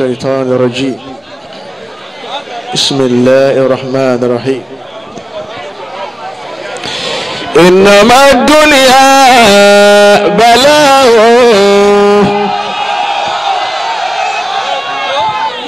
الشيطان الرجيم. بسم الله الرحمن الرحيم. إنما الدنيا بلاء.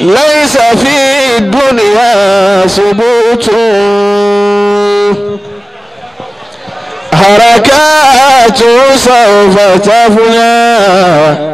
ليس في الدنيا ثبوت. حركات سوف تفنى.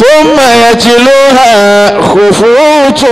ثم يتلوها خفوت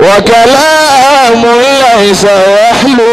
وكلام ليس يحلو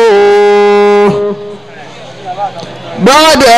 بعده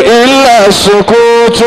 إلا السكوت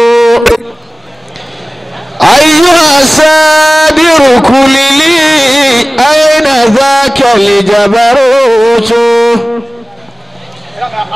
أيها سادر كل لي أين ذاك الجبروت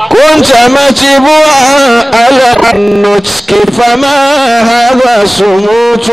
كنت متبوعا على النطق فما هذا سموت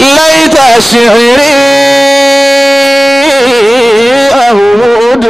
ليت شعري أهود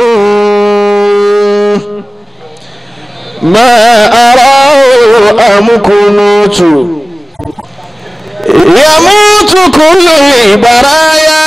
ما أراه أم كنوت يموت كل البرايا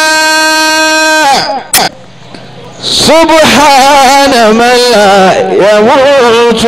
سبحان من لا يموت.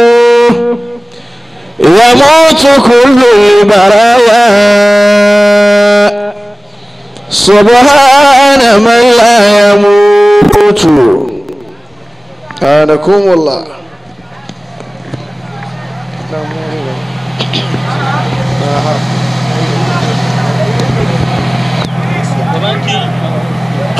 يموت كل البرايا سبحان من لا يموت. أنكم الله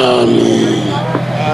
آمين.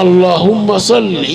اللهم صل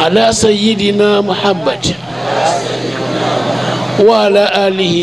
على سيدنا محمد وعلى آله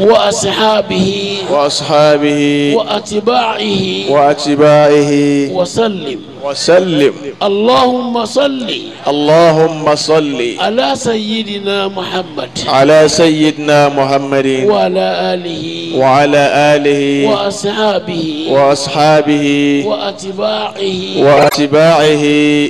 وأصحابه وأصحابه وأتباعه وأتباعه وسلم. وسلم. اللهم صل. اللهم صل. على سيدنا محمد. على سيدنا محمد. وعلى آله. وعلى آله. وأصحابه. وأصحابه. وأتباعه. وأتباعه.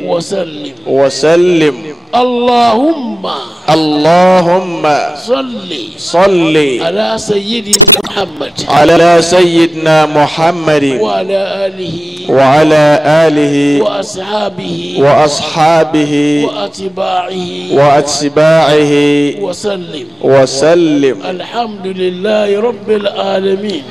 وسلم. وسلم. اللهم اللهم صل. صل. على سيدنا محمد. على سيدنا محمد وعلى آله وعلى آله وأصحابه وأصحابه وأتباعه وأتباعه وسلم. وسلم. الحمد لله رب العالمين.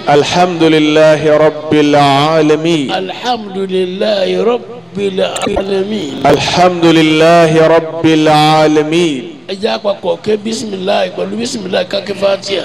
الحمد لله رب العالمين. الحمد لله رب العالمين. الحمد لله رب العالمين. Ẹ jẹ́ àpapọ̀ ké bisimilayi pẹ̀lú bisimilayi kákẹ́ fatia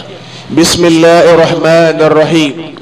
بسم الله الرحمن الرحيم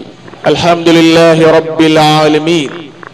الحمد لله رب العالمين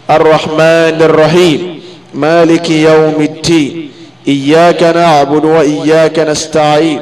الرحمن الرحيم مالك يوم الدين إياك نعبد وإياك نستعين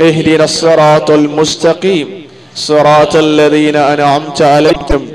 اهدنا الصراط المستقيم صراط الذين أنعمت عليهم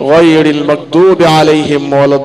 غير المكذوب عليهم ولا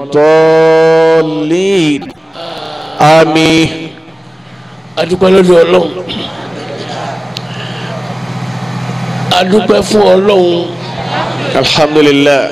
الضالين آمين adúpẹ́ lọ́dọ̀ adúpẹ́ fún ọlọ́run. alhamdulilayi.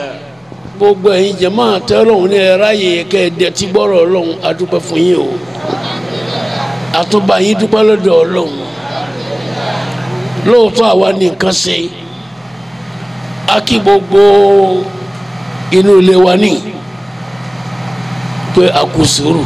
gbogbo ẹ̀yin jẹ̀mọ́ àtẹ́ ọlọ́run ní ẹ̀rá yìí kẹ́ ẹ̀ dẹ̀ tí gbọ́rọ̀ ọlọ́run adúpẹ́ fún yín o. àtúbà yín dúpẹ́ lọ́dọ̀ ọlọ́run. lóòótọ́ àwa ní nǹkan ṣe a kí gbogbo inú ilé wa ní pé a kú sùúrù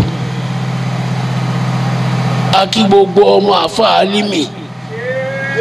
a kí gbogbo ọmọ àfa alimi.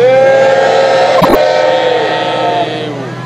Yeah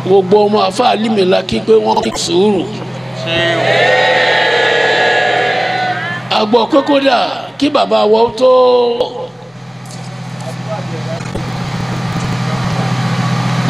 gbogbo ọmọ àfa la kí pé wọ́n kí sùúrù. Àgbọ̀ pé kódà kí bàbá wa tó.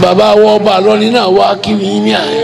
Bàbá wa ọba àlọ́ni náà wá kí yín ní àná.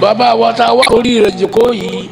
Bàbá wa tá a wá orí rẹ̀ jòkó yìí.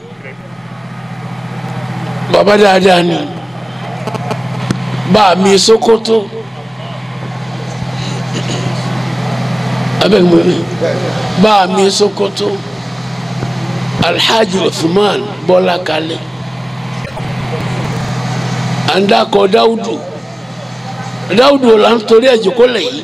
Bàbá dáadáa ni. Bá mi Sokoto abẹ́gbẹ́ bá a mi Sokoto Alhaji Usman Bọ́lá Kalẹ̀ andakọ Dáúdù Dáúdù là ń torí ẹ̀jẹ̀ kó lẹ̀ yìí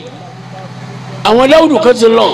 àwọn Dáúdù kan ti lọ.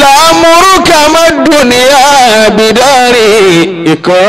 làmúrúkà má dùn ní àbídárì ìkọ́.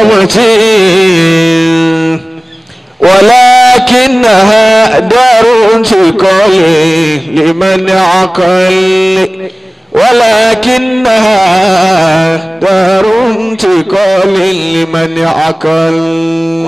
ولكنها دار انتقال لمن عقل ولكنها دار انتقال لمن عقل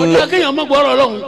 ọ̀dà kéèyàn má gbọ́rọ̀ lọ́hùn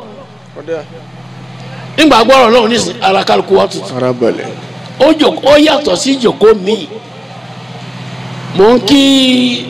nígbà gbọ́rọ̀ lọ́hùn nísìn ara kálukú wa tutù Arábàlẹ̀. ó jòkó ó yàtọ̀ sí jòkó mi mò ń kí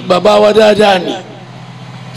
bàbá wa dáadáa ni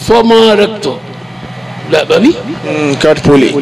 former rector làbàbí Mm, cat poli.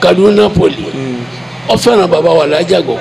Kaduna poli ó fẹ́ràn bàbá wa lájàgọ̀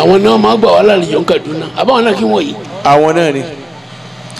àwọn náà máa gbà wá lálejò ní Kaduna àbáwọn náà kí wọ́n yìí Àwọn náà ni.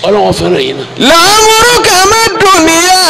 ọlọ́wọ́n fẹ́ràn yìí náà. لأمرك ما الدنيا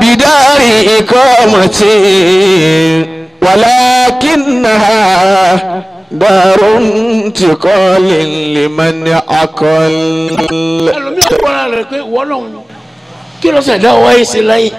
بدار إقامة ولكنها دار انتقال لمن عقل kí ló sàn dáhùn wáyé ṣe láyé.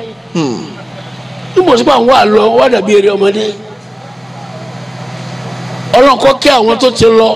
Níbo tí wọn wà lọ wọn dàbí eré ọmọdé. Ọlọ́nkọ́ kẹ́ àwọn tó ti lọ.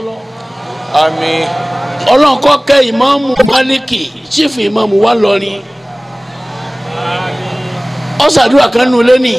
Àmín. Ọlọ́nkọ́ kẹ́ ìmáàmù Málíkì chiefu ìmáàmù wa lọrin. Ọ̀sàdúrà kan nù lẹ́nì.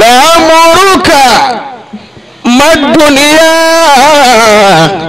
làmúrúkà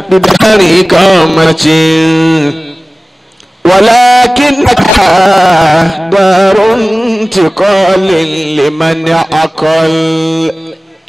bíbélì kan máa ti ń. ولكنها دار انتقال لمن عقل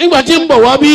nígbà tí ń bọ̀ wá bí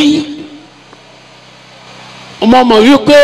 ọmọ ọmọ yìí pé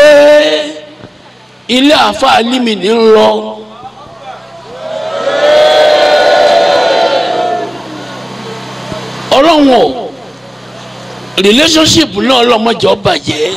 ilé àfa alimi ní ń lọ ọlọ́run o relationship náà lọ́mọdé ó bàjẹ́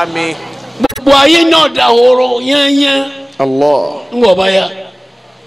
Àmín. gbogbo ayé náà dahoro yányán Allah. ń wọ̀ báyà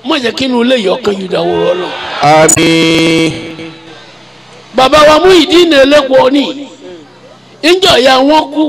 má jẹ́ kí inú ilé yọ kan yìí dahoro lọ. Àmín. bàbá wa ní ẹlẹ́kọ̀ọ́ ní ìjọ ya wọn kú.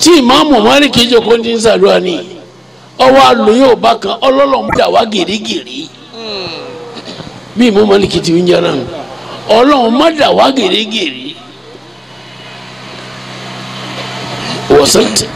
Tí ìmáàmù Málíkì jókòó ní sàdúrà ní ọwọ́ àlùyìn ò bá kan ọlọ́lọ́mú dà wá gìrìgìrì bí ìmáàmù Málíkì ti ń jẹ́ra nù ọlọ́run má dà wá gìrìgìrì wọ́sẹ̀tì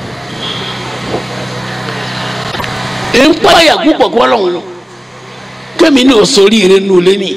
ń pààyà púpọ̀ lọ. Kẹ́mi ní òsòríire nù lẹ́nì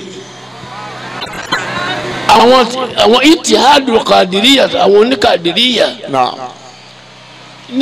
àwọn àwọn itihadu kàdìríyà àwọn oníkàdìríyà.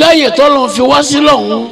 Láyè tọ́lọ̀ fi wá sí lọ́hùn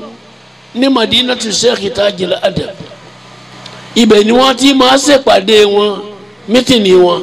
ní madinatu sheikh tajil adab. Ibẹ̀ ni wọ́n ti máa ṣèpàdé wọn mítìnì wọn.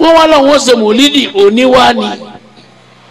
Wọ́n wá lọ́wọ́ ṣe mòlídì òníwá ni.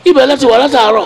Ibẹ̀ láti wà látàárọ̀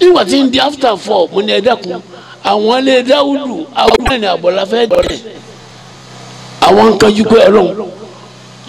nígbà tí ń di after four mo ní ẹ dákun àwọn ilé dáwùdù àwọn ẹni àbọ̀là fẹ́ dọ̀rẹ́ àwọn ń kájú pé ọlọ́run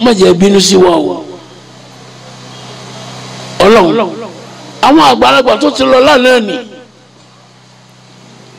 má jẹ́ bínú sí wa o. Ọlọ́run àwọn àgbàlagbà tó ti lọ lánàá ni.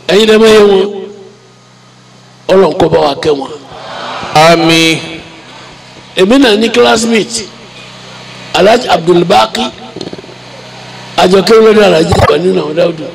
Ẹ̀yin lè mẹ́yẹ wọn. Ọlọ́run kó bá wa kẹ́ wọn. Àmín. èmi náà ní classmate alhaji abdulbaki àjọ kéwòn lọ́dọ̀ alájẹ wà nínú àwọn dáwùdù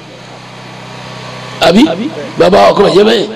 àbí? Bàbá ọkọ ọ̀jẹ́ bẹ́ẹ̀.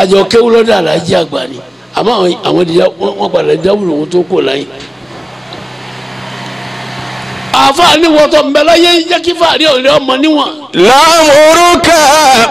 Àjọ kéwòn lọ́dọ̀ alájẹ àgbà ni. Àmọ́ àwọn ìdíyà wọ́n padà dáwùdù wọn tó kò láyé. Àfáà ní wọ́tọ̀ mbẹ́lá yé jẹ́ kí fàárí ọ̀rẹ́ ọmọ níwọ̀n. lámúrúkà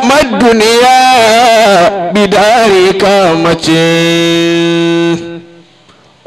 mádùnìyà bìdárì kàmọ́tì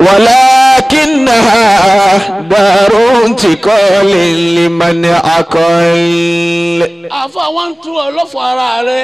wàlá. ولكنها دار انتقال لمن عقل àfa wa ń tú ọlọ́fọ̀ ara rẹ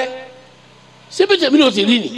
síbi tèmi náà ti rí ni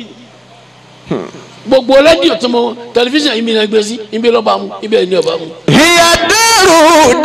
gbogbo rédíò tó mọ tẹlifíṣàn yìí mi náà gbé sí ibi lọ́ba mu ibi ẹni ọba mu. هي الدار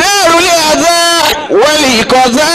دار الأذى والقضاء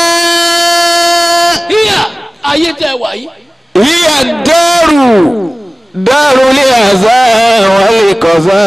ìyá ayé tẹ wà yìí dárò lè àzá wọn lè kọ̀zá.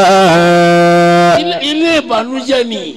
ilé ìbànújẹ́ ni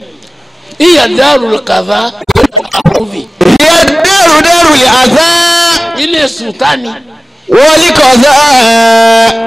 ìyà dárò lè kàzá àkóbì. ìyà dárò dárò lè àzá. ilé sùtánì. wọ́n lè kọ̀zá.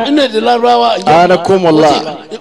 inú èdè lárúbáwá. anakumola.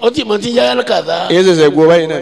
o ti mọ ti yá yálà kàzá. èyí ṣẹ̀ṣẹ̀ gbọ́ báyìí náà.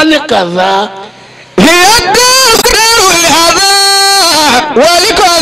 alẹ́ kàzá. ìyà dárò dárò lè àzá. wọ́n lè kọ̀zá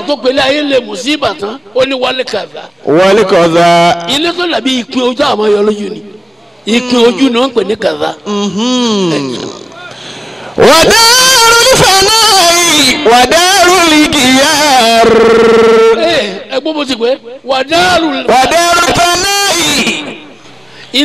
ọba tó gbélé ayé lè mú sí ìbàdàn ó ní wálé kàdá. wálé kàdá. ilé tó làbí ìpín ojú àwọn yọ ni ìpín ojú ni wọ́n pè ní kàdá. Mm-hmm. wàdàrú ní fanáì wàdàrú ẹ gbọ́ ti pẹ́ wàdàrú. wàdàrú fanáì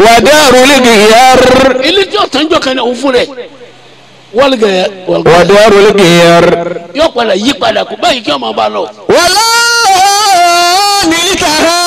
wàdàrú ní kìyàr. ilé tí ọ̀tán jọ kan ní òun fún rẹ̀ wọlgẹ wọdẹrù gẹr. yóò padà yí padà kó báyìí kí ọmọ bá lọ. wọlé nìkàrà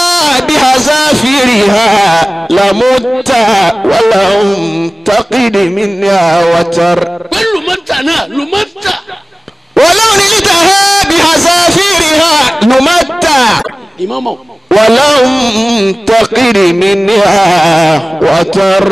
bí hasafiri ha lamuta wàlà takidi mi ní àwàtar. pé lumata náà lumata. wọlé nìkàrà bí hasafiri ha lumata. ìmọ̀mọ̀. wàlà takidi mi ní àwàtar.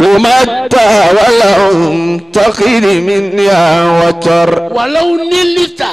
لمت ولهم تقد منها وتر wàlẹ́wò ní lítà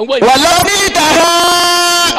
ọgbọ́n ìfẹ́ ولو نلتها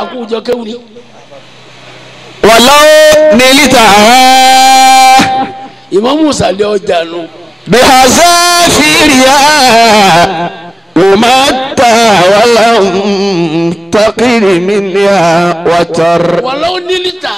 àkójọ kéwù ni ولو نلتها ìmọ̀mù sàlẹ̀ ọjà nù بحذافيرها ومتى ولم تقر منها وتر wàlẹ́wò ní lítà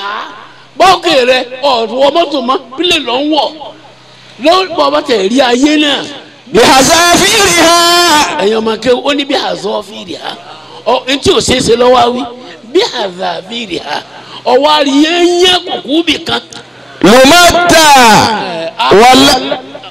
bọ́ọ̀kì rẹ ọ̀rọ̀ mọ́tò mọ́ pílẹ̀ lọ́ ń wọ̀ lọ́wọ́ bọ̀ bá tẹ̀ rí ayé náà. bí hazọ́fìrì ha. ẹ̀yin ọmọ kẹ́ ó ní bí hazọ́fìrì ha ọ etí ò ṣeéṣe lọ́wọ́ wí bí hazọ́fìrì ha ọwọ́ àríyé ń yẹ kùkú bìkan. lùmọ́tà wọlé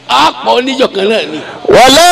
àpọ̀ níjọ́ kan náà ni. wàlẹ́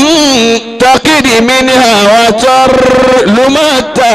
ń takidi mi ní àwọn tọ́rọ̀ ló máa ta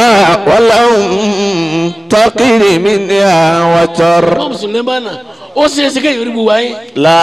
wàlẹ́ ń takidi mi ní àwọn tọ́rọ̀. bọ́ọ̀mù sùn lẹ́bàá náà ó ṣe é ṣe kéyìí orí bu wáyé. la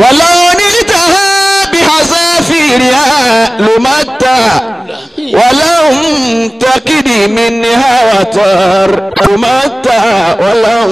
wàlẹ́ oníta bí hasan fìrìà ló máa ta wàlẹ́. منها وتر لمتى ولم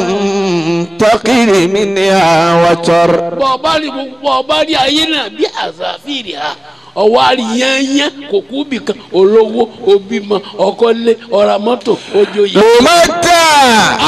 تكد منها وتر bọ́ọ̀bá rí bọ́ọ̀bá rí ayé náà bí àzàfíìrì ha ọwọ́ àríyànjẹ́ kùkú bì kan olówó òbímọ ọkọlé ọ̀rà mọ́tò ojoyè. لمتى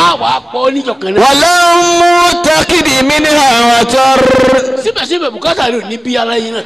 àwọn àpọ̀ níjọ kan náà. ولم تكد منها وتر síbẹ̀síbẹ̀ bùkátà rẹ̀ ò ní bí aláyé náà.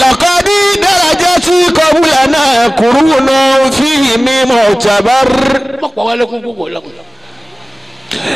lakadi daraja si kọbula náà kuru náà fi mi mọ tabar.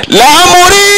lamuri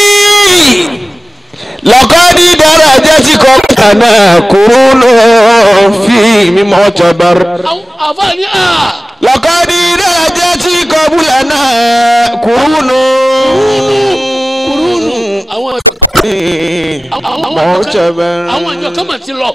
lakadi daraja ti kọbula náà kuru náà fi mi mọ tabar. lakadi daraja ti kọbula náà kuru náà àwọn àwọn àwọn àwọn àjọ kan mọ̀ ti lọ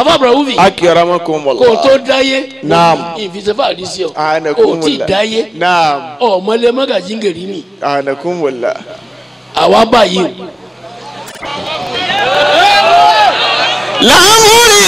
ababra wubi. akiyarama kun bọ la. k'o to da ye. naam nfisefa alisi o. a ne kun bọ la o ti da ye. naam ọ mọlẹ magaji ngeri mi. a ne kun bọ la. àwa bá yìí o. làmúrì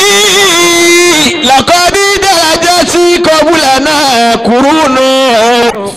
làkọ́dí dàrájà sí kọ́bùlà náà kúrú nù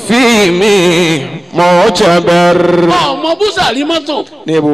fíìmì mọ̀ọ́tsẹ̀ bẹ́ẹ̀rẹ̀. ọmọ búsà rí mọ́tò. níbo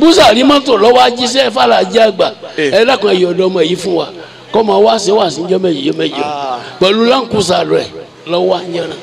búsàrí mọ́tò lọ́wọ́ ajíṣẹ́ fàlàjì àgbà. Eh. Ẹ dákun ẹ̀yọ̀ ọ̀dọ́ ọmọ yìí fún wa. Kọ́ ma wá sí wá sí jọ́mẹ́jì jọ́mẹ́jì ah. pẹ̀lú lankusa rẹ̀ lọ́wọ́ anjọ́nà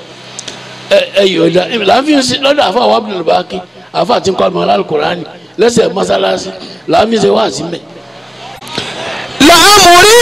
ẹ̀yọ̀ ọ̀dà làáfin lọ́dọ̀ àfa wa Abdul Baki. Àfa ti kọ́ ọmọ alukurani lẹ́sẹ̀ masalasi làáfin ṣe wá sí mẹ́. làámùrí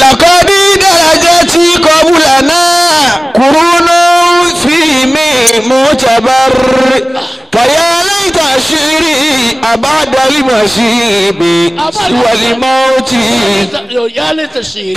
làkọ́bí dàrájẹ́ tí kọ́bùlà náà kúrú náà mi mutabarri kàyà lẹ́yìntà ṣírí àbádọ́límọ̀ sí ibi ìwàlímọ̀ òtí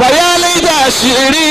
kàyà lẹ́yìntà ṣírí.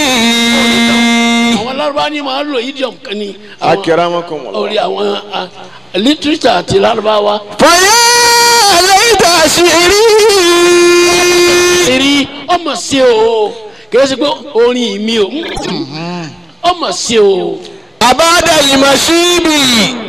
àwọn lárúbá ni màá idiom kan ni. akramakumullah. orí àwọn ah, lítírítà àti lárúbáwá. kàyà lẹ́yìntà ṣírí. ṣírí ọmọ sí o kì abada limasibi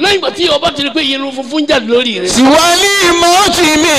lẹ́yìn ìgbà tí ọba ti rí pé irun funfun jáde lórí rẹ̀. Siwali mọ́tì mi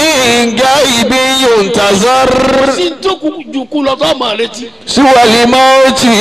nga ibi yontazar sí tó kú ju kú lọ tó rẹ ti siwali mọ́tì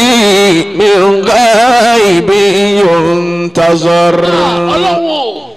mi nga ibi yontazar ọlọ́run o.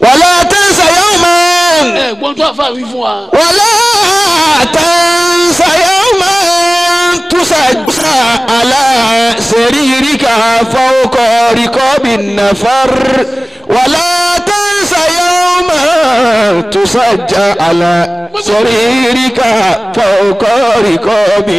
Wàlá tẹ́sà yawman ẹ gbọ́n tó àfa wí fún wa. Wàlá tẹ́sà yawman saririka fawqa rikobi nafar wàlá tẹ́sà yawman tusajja ala saririka fawqa rikobi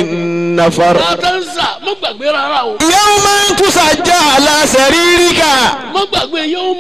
nafar. látàǹsà má gbàgbé rárá o yawman tusajja ala saririka. má gbàgbé yóò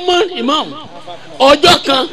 mọ ọjọ́ kan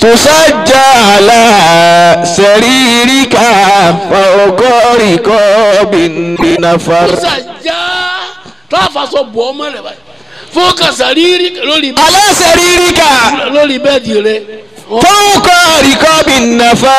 tusajja ala saririka fọkọrikọ bìnnàfà. tusajja tó a faso bọ̀ ọ́ mọ́ rẹ̀ báyìí fọkà saririka lórí. ala saririka. lórí bẹ́ẹ̀ di rẹ. fọkọrikọ bìnnàfà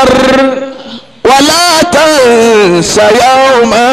wàlá tán sayáwòmá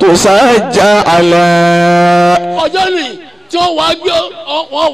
tusajja ala. ọjọ́ ni tí wọ́n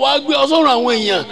wá gbé ọ sọ́run àwọn èèyàn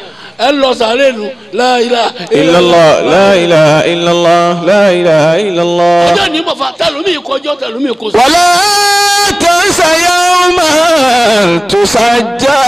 ẹ lọ sàárè nu la ilaha illallah la ilaha illallah la ilaha illallah. ọjọ́ ní mọ̀fà tẹlumi kọjọ́ tẹlumi kò sí. wala tansa yawma tusajja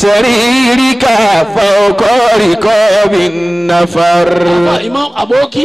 saririka fawqa riqabin nafar. bàbá ìmọ̀ àbókí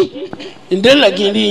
ǹdẹ́lẹ̀gìrì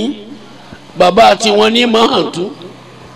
bàbá tiwọn ní mọ̀hàntú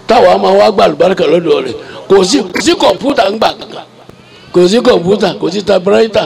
táwa máa wá gbàlùbáríkà lọ́dọ̀ rẹ̀ kò sí kọ̀ǹpútà ń gbà kankan kò sí kọ̀mpútà kò sí tabraita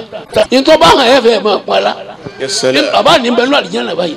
nítorí bá hàn ẹ́ fẹ́ máa pala bàbá ní bẹ́ẹ̀ ló àdìjẹ́ náà báyìí.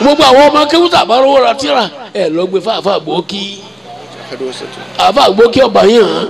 Gbogbo àwọn ọmọ kéwútà bá rówó ra tíra ẹ lọ gbé fáfá àbókí àfá àbókí ọba yẹn hàn.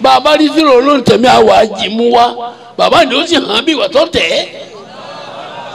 Bàbá rí tíra olóńtẹ̀mí àwọ̀ àjìmú wa bàbá ni ó sì hàn bí ìwà tó tẹ̀ ẹ́.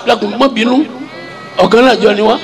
Lẹkùn mọ bínú. Ọ̀kan náà jọ ni wá.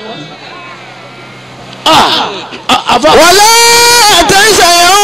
Ah, a-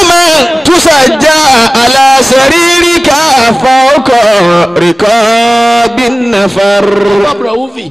yawma tusajja ala saririka fawqa riqabin nafar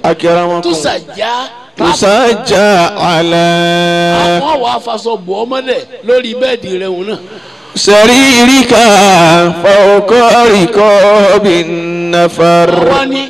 akramakum tusajja tusajja ala. àwọn àwọn afaṣọ bò ọmọdé lórí bẹ́ẹ̀dì rẹ̀ wò náà sẹ̀ríríkà fọkọ́ríkọ́ bí nàfàrà. wọ́n ní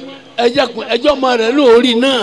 ẹjẹ́ kun ẹjọ́ ọmọ rẹ̀ lórí náà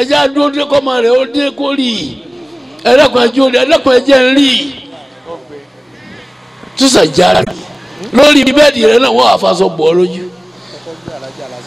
ẹjẹ́ adúlódé kọ́ ọmọ rẹ̀ ó dé kórì ẹ̀rẹ́kùn ẹjọ́ ẹ̀rẹ́kùn ẹjẹ́ ń rí túsàjárì lórí bẹ́ẹ̀dì rẹ náà wọ́n àfàsọ bọ̀ lójú.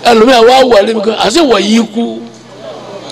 Ẹlòmíràn wà wà lẹ́mi kan àti wọ̀ yìí kú?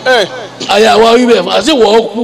Eh. Àyàwó ibẹ̀ àti wọ̀ ọ́ kú?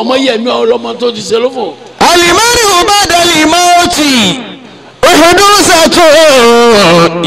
Ọmọ yẹmi ọlọmọ tó ti ṣe lófò. alimari ò bá dalí mọ́ọ̀tì ìfidúnsẹ̀tù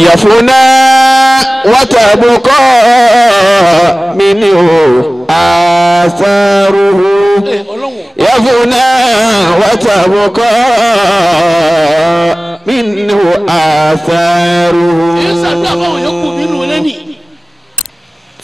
yẹ̀fúnná wátàbùkọ́ mi ni o àṣàrùhù yẹ̀fúnná wátàbùkọ́ mi ni o àṣàrùhù.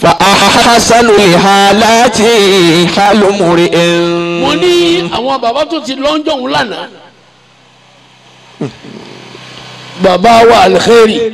fàáhásánù ìhà láti hálùmùrì ẹ̀. mo ní àwọn bàbá tó ti lọ́njọ́ òun lánàá bàbá wa alheri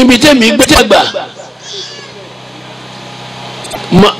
ibi tẹ́mi gbé ma-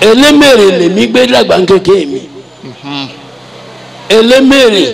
elémèrè lèmi gbé dàgbà kékeré mi. Elémèrè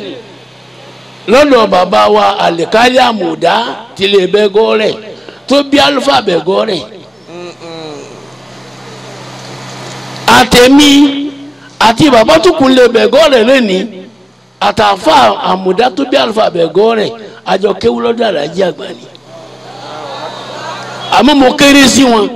lọ́dọ̀ bàbá wa alikali amuda tilẹ̀ bẹ́gọ́ rẹ̀ tó bí alufa bẹ́gọ́ rẹ̀. Àtẹ̀mí àti bàbá tó kun lè bẹ̀gọ́ rẹ̀ lẹ́ni àtàfà àmùdá tó bí alufa bẹ̀gọ́ rẹ̀ àjọ kéwú lọ́dọ̀ àràjì àgbà ni. Àmọ́ mo kéré sí wọn.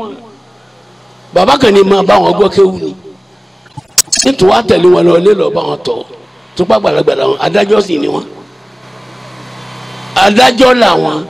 Bàbá kan ní máa bá wọn gbọ́ kéwú ni. Nítorí wàá tẹ̀lé wọn lọ lé lọ́ọ́ bá wọn tọ̀. Tó pa gbàlagbàlà wọn adájọ́ sì ni wọn. Adájọ́ làwọn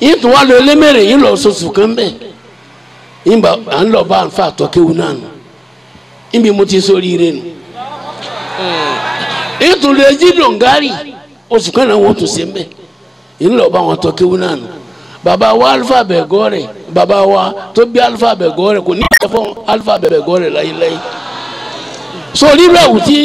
yìí tó wà lọ elémèrè yìí lọ sọsù kan bẹ́ẹ̀ yìí bá à ń lọ bá àǹfà tọ́kéwu náà nù. Níbi mo ti sórí ire nù yìí tó lè jí dòǹgárì oṣù kan náà wọ́n tún ṣe mbẹ́ lọ bá wọn tọ́kéwu náà nù. Bàbá wa alifa bẹ̀gọ́ rẹ̀ bàbá wa tó bí alifa bẹ̀gọ́ rẹ̀ kò ní ìjẹ́ fún alifa bẹ̀gọ́ rẹ̀ láyéláyé. Sórí rẹ̀ wù tí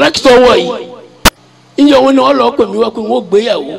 rẹ́kítọ̀ wọ̀ yìí ìyẹn wọn ni wọn lọ pè mí wá pé wọn gbéyàwó.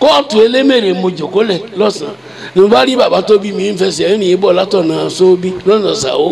Kóòtù elémèrè mo lọ́sàn-án. Ní bá rí bàbá tó bí mi ń fẹsẹ̀ ẹ̀ nìyí bọ̀ látọ̀nà sóbí lọ́nà sàó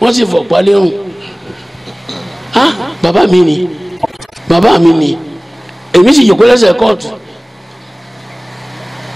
wọ́n sì fọ̀ palẹ́rùn ah bàbá mi ni. Bàbá mi ni. Èmi sì yòókù lẹ́sẹ̀ kóòtù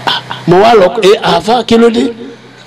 Ah, mo wá lọ ẹ àáfà kí ló dé?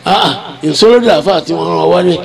Ah ah ìsọlódé àáfà tí wọ́n rán wálé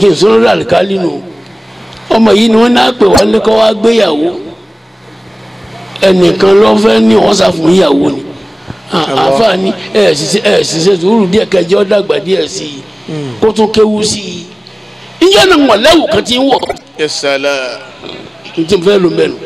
kí ìsọlódé àlìkálí nù. Ọmọ yìí ni wọ́n náà pè wá ní kó wá gbéyàwó ẹnìkan ló fẹ́ ní wọ́n sá fún ìyàwó ni. Àáfà ni ẹ ṣiṣẹ́ ẹ ṣiṣẹ́ sùúrù díẹ̀ kẹjọ dàgbà díẹ̀ sí i kó tún kéwú sí i. Ìyá náà mọ̀lẹ́wù kan ti ń wọ̀ yasala n n fẹ́ lò mẹ́nu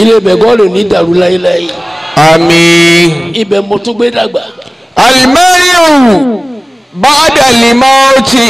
ilé ibẹ̀ gọ́ọ̀lù ní dàrú láéláé àmín. ibẹ̀ mo tún gbé dàgbà alimariu baada limauti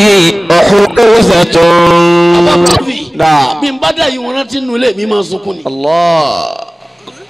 uhudusatun. abáfọ́fì Naam. bí n bá dà yìí wọn rántí nù lé mi máa sunkún ni Allah.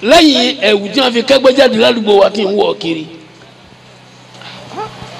lẹ́yìn ẹ̀wù tí wọ́n fi kẹ́gbẹ́ jáde ládùúgbò wa kí n wọ̀ kiri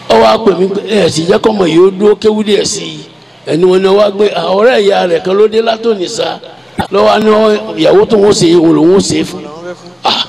ọwọ́ àpè mi pé ẹ̀ sì jẹ́ kọ́mọ yìí ó dúró kéwú díẹ̀ sí i ẹni wọn ni wọ́n gbé ọ̀rẹ́ ìyá rẹ̀ kan ló dé látòní sá. Lọ́wọ́ ni wọ́n ìyàwó tó wọ́n ṣe òun lòun ṣe fún. Ah.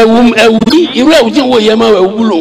ẹ̀wù ẹ̀wù yìí irú ẹ̀wù tí wò yẹ máa ẹ̀wù wúlò.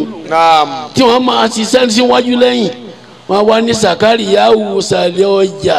Tí wọ́n máa ṣiṣẹ́ síwájú lẹ́yìn. Wọ́n wá ní sàkárì yahoo sàlẹ̀ ọjà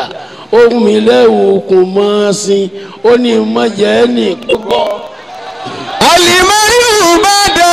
ohun mi lẹ́wù kùn mọ́ sí ó ní mọ̀jẹ́ ní gbọ́. alimariu baada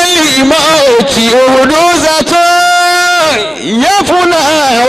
yẹ́fúnà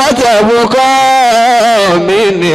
wàtẹ̀bùkọ́ mi ni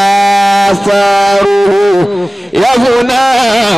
àṣàrò yẹ́fúnà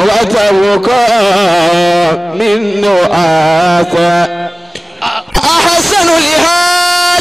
wàtẹ̀bùkọ́ mi ni àṣàrò. àhásánù lè há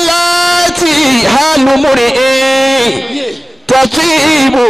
láti hálùmúrì tọ́tíìbù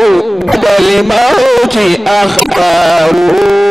dọ̀lẹ́mọ́ọ́tì àkàrò.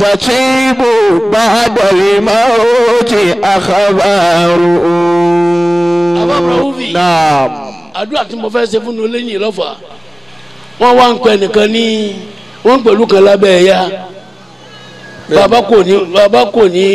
تطيب بعد الموت أخباره Abba Rauf. نعم àdúrà tí mo fẹ́ ṣe fún un lẹ́yìn lọ́fà wọ́n wá ń pẹ́ nìkan ní wọ́n ń pẹ̀lú kan lábẹ́ ẹ̀yà bàbá kò ní bàbá kò ní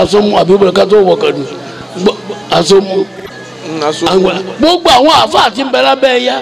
asọ́mu àbíbọ̀lẹ̀ ká tó wọ̀ kàdù asọ́mu àwọn gbogbo àwọn àfáà tí ń bẹ lábẹ́ ẹ̀yà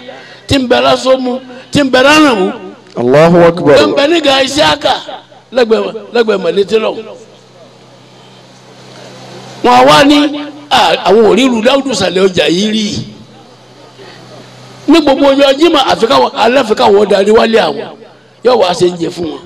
tí ń bẹ lásọ́mu tí ń bẹ lánàmú Allahu akbar. ó ń bẹ ní ga Isiaka lẹ́gbẹ̀ẹ́ mẹ̀lẹ́tẹ́rọ̀ wọn wá ní àwọn òríru dáwùdù sàlẹ̀ ọjà yìí rí. Ní gbogbo ọjọ́ Jímọ̀ aláfíkà wọn darí wálé àwọn. Yóò wá ṣe ń jẹ fún wọn.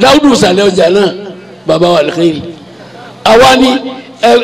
Dáwùdù sàlẹ̀ ọjà náà bàbá wa lẹ́kẹ́rì àwa ni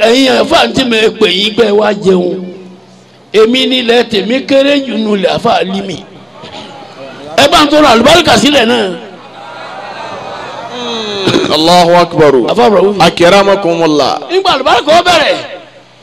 ẹ̀yin àfáàntì mi pè yín pé wá jẹun. Èmi nílẹ̀ tèmi kéré jù nulẹ̀ àfáà límì ẹ bá ń tọrọ àlùbáríkà sílẹ̀ náà. Hmm. Allahu akbar akramakumullah. nígbà àlùbáríkà ó bẹ̀rẹ̀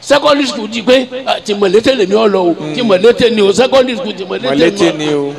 secondary school di pé tìmọ̀lété lèmi ọ lọ o tìmọ̀lété ni o secondary school tìmọ̀lété ni o.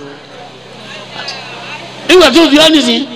nígbà tó di ọ́nì sí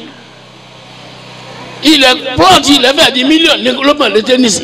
ilẹ̀ plot ilẹ̀ fẹ́ di mílíọ̀nù ló mọ̀ lété nìsí.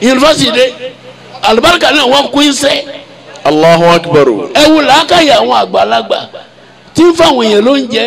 yunifásitì de àlùbáríkà náà wọ́n kún iṣẹ́. Allahu Akbar. ẹ wo làákàyè àwọn àgbàlagbà tí ń fáwọn èèyàn ló ń jẹ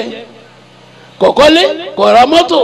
kọ̀kọ́lé kọ̀ra mọ́tò.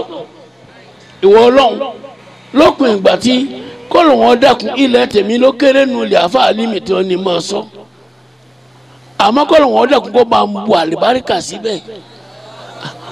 Ìwọ ọlọ́run lópin ìgbà tí kọ́lù wọn dàkún ilẹ̀ tèmi ló kéré nu ilẹ̀ àfa àlímì tí wọ́n ní sọ. Àmọ́ kọ́lù wọn dàkún kó máa bu àlìbáríkà síbẹ̀.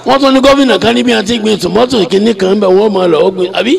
Wọ́n tún ní gómìnà kan níbi àti gbin tòmọ́tò ìkíní kan bẹ̀ wọ́n máa lọ́ọ́ gbin àbí?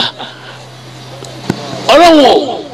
Ah. Ọlọ́run o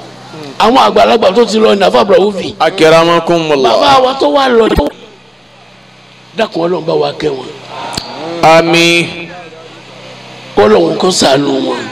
àwọn àgbàlagbà tó ti lọ ní àfa Braofy. akramakumullah. bàbá wa tó wà lọ ní. dákun ọlọ́run bá wa kẹ́ wọn. àmín. kọ́lọ́hún kó sàánú wọn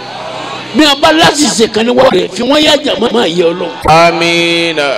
bí a bá láti ṣe kan ní wọ́ọ̀rẹ́ fi wọ́n yá jà máa yẹ ọ lọ. amiina.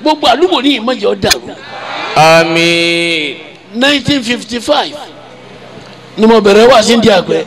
gbogbo àdúgbò ní ìmọ̀jẹ̀ ọ̀dà. amiin. nineteen fifty five ni mo bẹ̀rẹ̀ wá sí ndí àgbẹ̀.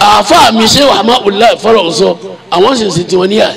àáfàá mi ṣé wàá má wùlá ìfọ̀rọ̀ ń sọ àwọn sì ń sin tiwọn níyà.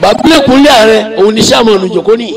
Bàbílẹ̀kùnlé ààrẹ òun ni sàmọ̀ ọ̀nù jòkó ni.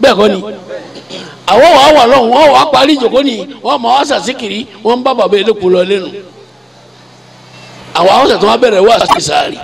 Bẹ́ẹ̀ kọ́ ni. Àwọn wàá wà lọ́hùn wọn wàá parí jòkó ni. Wọn mọ àwọn sàṣìkiri wọn bá bàbá elékun lọ lẹ́nu. Àwọn àwọn sàtọ́ wọn bẹ̀rẹ̀ wá sísàárì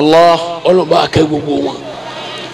Allah. Ọlọ́mọba akẹ́ gbogbo wọn.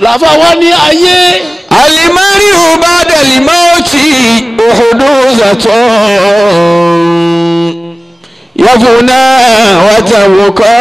Làfa wa ní ayé. alimari uba dalimoti ohodo zatọ wafuna watawuka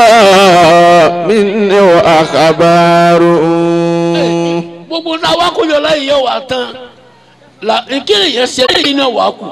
minni wa akabaru. gbogbo náà wákò yọ láyé yẹ wà tán kí ni yẹn ṣe kí ni wàá kù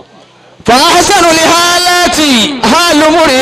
fàáhásánù lè ha láti ha lómúre.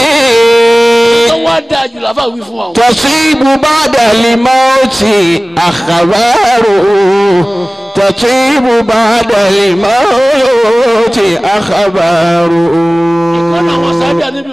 tó wá dáa jù láfa wí fún wa. tọ̀síbù bá dàlí mọ́ọ̀tì àkàbárò tọ̀síbù bá dàlí mọ́ọ̀tì àkàbárò. ìkọ́nà àwọn sábẹ́ àdébí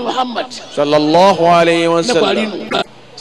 sallallahu alayhi wa sallam.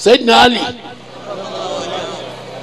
Sayyidina Ali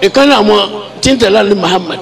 ìkọ́nà àwọn tí ń Muhammad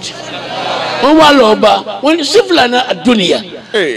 wọ́n wá lọ bá wọ́n ní sífìlànà àdúnìyà.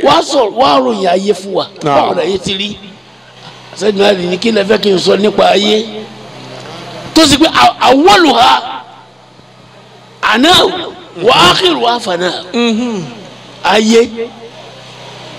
Wàá sọ wàá ròyìn ayé fún wa. Báwo la yé ti rí? Sẹ́yìn náà ní kí lẹ́fẹ́ kí n sọ nípa ayé? Tó sì pé àwọ̀lù ha àná wàá kírù wàá ayé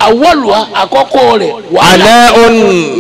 àwọ̀lù ha àkọ́kọ́ rẹ̀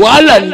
wàhálà. Ni.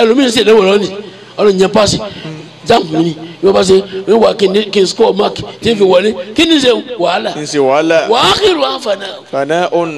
Ẹlòmíràn sì ẹ̀dẹ́wò lọ́nìí. Ọlọ́run yẹn paasi mm. jáàmù ni yóò bá ṣe ń wà kí n score mark tí n fi wọlé. Kí ni ṣe wàhálà? Kí ni ṣe wàhálà. Wàhálà àfànà fànà òun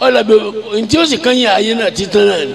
ọlọbi ntí o sì kàn yín ayé náà títán náà ni.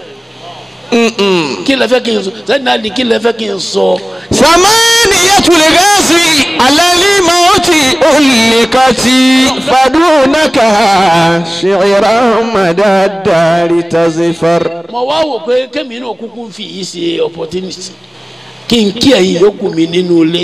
Kí lẹ fẹ́ kí n sọ? Sẹ́ni náà ni kí lẹ kí n sọ. samani yatule gaasi alali mauti olikati fadunaka ṣiira madadari tazifar. mo wá wò pé kémi náà kúkú fi yìí ṣe opportunity kí n kí ẹ̀yin yòókù mi nínú ilé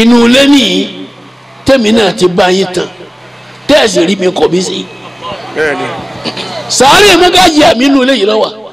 inú ilé nìyí tèmi náà ti bá yín tán tẹ́ẹ̀sì rí mi kọ̀ mí sí sàárè mẹ́gájì àmì inú ilé yìí lọ́wọ́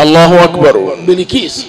الله أكبر Bilikis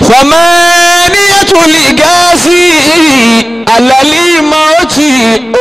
ثمانية الغاز على الموت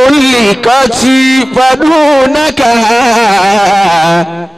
أهلكت فدونك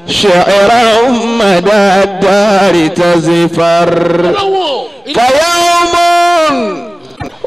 شعرا مدى الدار تزفر lọ́wọ́ فيوم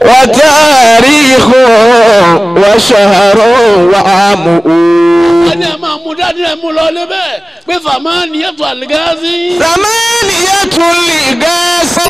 وتاريخ وشهر وعام ẹni pé famani yẹtu aligazi. famani yẹtu ligazi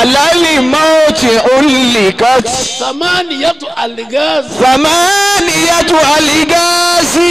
alali mauti olikati. famani yẹtu aligazi. famani yẹtu aligazi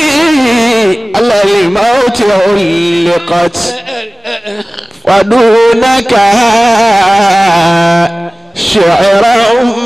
alali mauti olikati. Eh, eh, eh, wadunaka shi'ra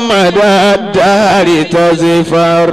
mada dari tazifar.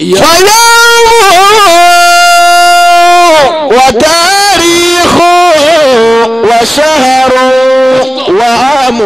أهلكت ودونك شعرا مدى الدار تزفر ìyá فيوم وتاريخ وشهر وعام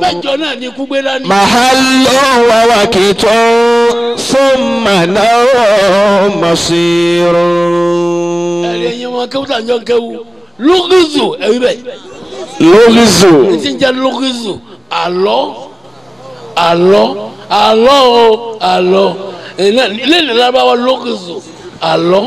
mẹ́jọ náà ní kúgbé dání محل ووقت ثم نوم مصير ẹ̀rí ẹ̀yin wọn kéwù tà ń lẹ́nu lábáwá lókùsù àlọ́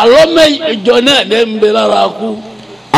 àlọ́ mẹ́jọ náà dẹ́ ń bẹ lára kú.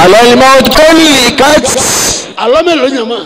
àlọ́ ìmọ̀ kọ́lì kàtì. àlọ́ mélòó yẹn mọ̀.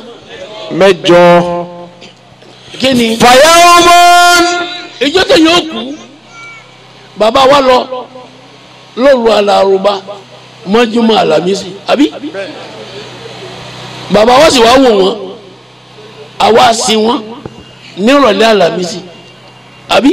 mẹ́jọ. kí ni. fàyà ọmọ. ìjọ tẹ yóò kú bàbá wa lọ lóru alárùbá mọ́júmọ́ àlàmísì àbí bàbá wa sì wá wò wọ́n àwa sí wọ́n nírọ̀lẹ́ àlàmísì àbí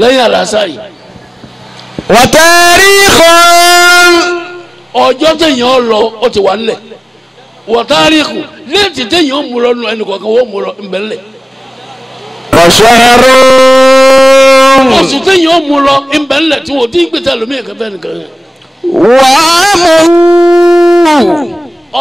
lẹ́yìn àlàsárì. wàtẹ́rì kan. ọjọ́ tẹ̀yàn lọ ó ti wà nílẹ̀ wàtẹ́rì kan léètì tẹ̀yàn mú lọ nù ẹnì kọ̀ọ̀kan wọ́n mú lọ nbẹ̀ nílẹ̀. ọ̀ṣọ́rọ̀. oṣù tẹ̀yàn mú lọ nbẹ̀ nílẹ̀ tí wọ́n ti gbẹ̀tẹ̀ lómi ẹ̀kẹ́ fẹ́ nìkan. wàá mú.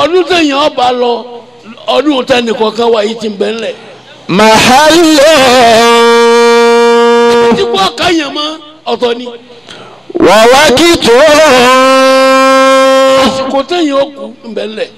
ọdún tẹ̀yàn bá lọ ọdún tẹ̀yàn kọ̀ọ̀kan wà yìí ti nbẹ̀ nílẹ̀ mahalo. dípò ọ̀kàyàn mọ́ ọ̀tọ̀ ni. wàwá kí tó. àsìkò téèyàn ó kú nbẹ̀lẹ̀.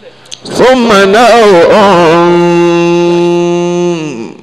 fún mọ̀nà ọ̀hún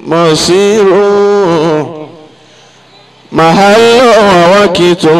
mọ̀ sí irun mahalo wàwá kí tó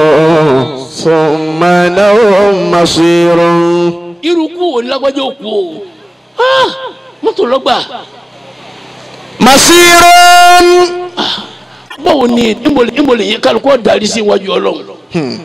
fún mọ̀nà ọ̀hún mọ̀ sí irun. irú kú òní lágbájá òkú o ah, mọ́tò lọ́gbà masirun báwo ni ìmọ̀lẹ̀ yẹn kálukú darí sí iwájú ọlọ́run hmm.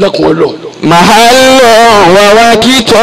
lẹ́kùn ọlọ́run. mahalo wawa kito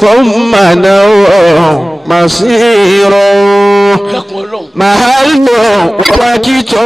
fomanawo masiro mahalo wawa kito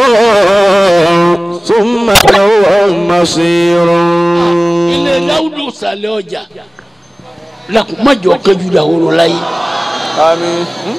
fomanawo masiro. ilé dáúdù sàlẹ̀ ọjà lẹ́kùn mọ́jọ́ kẹjú dàhóró láyé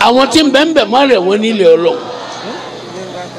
àwọn tí ń bẹ ń bẹ má rẹ̀ wọ́n nílẹ̀ ọlọ́run.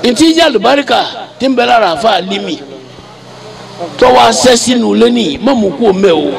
Ntí ìjà àlùbáríkà tí ń bẹ lára àfa àlímì tọ́wọ́ asẹ́ sínú lẹ́nì má mú kú mẹ́ o.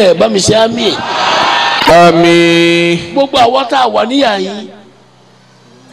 Ẹ bá mi ṣe àmì ẹ̀. àmín. gbogbo àwa tá a wà níyà yìí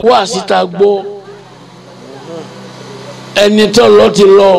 wá síta gbọ́. Ẹni tó lọ ti lọ.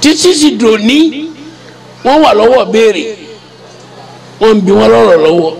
Títí sì dòní wọ́n wà lọ́wọ́ béèrè. Wọ́n ń bi wọ́n lọ́rọ̀ lọ́wọ́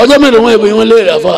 ọjọ́ mélòó wọn èbò ìwọ̀n lè rà fà.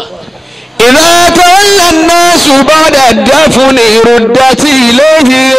ìlà tọ́lá náà ṣùgbọ́n dàda fún ni ìrùdá tí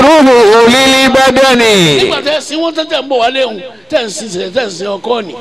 rúhù lílí bẹ́dẹ̀ ni. nígbà tẹ́ sí wọ́n tẹ́tẹ̀ ń bọ̀ wálé òun tẹ́ ń sin sẹ̀ tẹ́ ń ni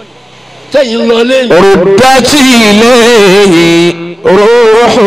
tẹ́yìn lọ lẹ́yìn. ìrùdá tí ilé rúhù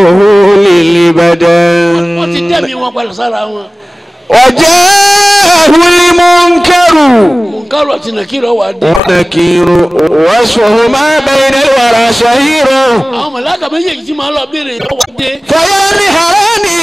lílí bẹ́dẹ̀. wọ́n ti dẹ́mi wọn padà sára wọn. ọ̀jẹ̀ hulimu ń munkaru àti nàkírọ̀ wà dé. wọ́n nàkírọ̀ wọ́n sọ̀rọ̀ máa bẹ ilé wàrà ṣahírọ̀. àwọn mọ̀láka méjèèjì tí màá lọ béèrè yẹn wà fọyọ́ ní hàrá ni.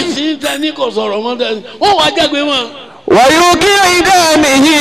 ìsì ń tẹ ní kò sọ̀rọ̀ mọ́ tẹ wọ́n wàá jágbe wọn. wàyú kí ìdá mi yí.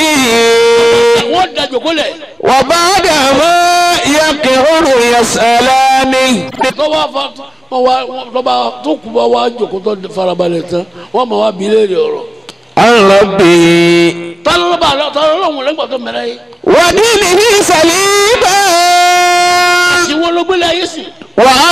wọ́n dajò kólẹ̀. wà bá dàmú yàkẹ́ òrùn yẹ sẹ́lẹ̀ ni. tọ́wọ́ fa tọ́wọ́ tó kù bá wá jòkótọ́ farabalẹ̀ tán wọ́n máa wá bilé rẹ̀ ọ̀rọ̀. Rabbi. tọ́lọ́ba tọ́lọ́lọ́hún lẹ́gbọ̀n tó mẹ́rẹ́ yìí. wà á dín ní hí saliba. àti wọ́n ló gbélé ayé sí. wà á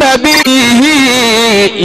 nàbí yìí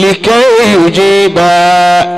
lìkẹ́ ìjì bá.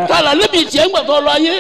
tọ́lá níbi ìtì ẹ̀gbọ̀n tó lọ ayé.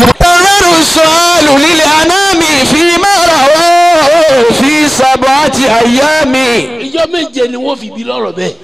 yòtọ́rọ́rù sọ́ọ̀lù lílẹ̀ anáàmì fi mọ́ra wọ́n fi sábà àti àyà mi. ìjọ méje ni wọ́n fi bí lọ́rọ̀ bẹ́ẹ̀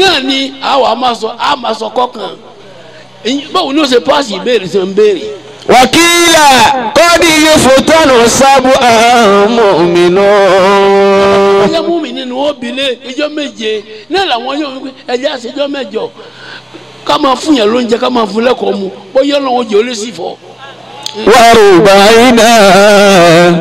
náà ni àwọn àmàsọ àmàsọ kọ̀ọ̀kan báwo ni ó ṣe páàsì ìbéèrè ṣe ń béèrè. wàkìlà kọ́ni yóò fò tọ́nù sábò àmọ́ náà. ẹyẹ mú nínú obìnrin ìjọ́ méje náà làwọn yóò wípé ẹ̀jẹ̀ àṣejọ́ mẹ́jọ ká máa fún yàn lóúnjẹ ká máa fún lẹ́kọ̀ọ́ mu bóyá ọlọ́run jẹ́ olóṣì fọ́. Wàrùbáyínà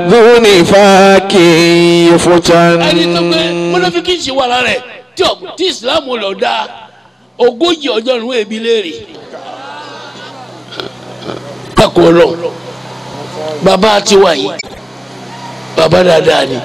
dúnì fàákì fúta. Ẹni tó gbé mọ́nàfíkì ń ṣe wàrà rẹ̀ tí Ìsìlámù lọ dáa ogójì ọjọ́ ìrún èbí léèrè. Kẹ́kọ̀ọ́ lọ bàbá tiwa yìí. Bàbá dáadáa ni.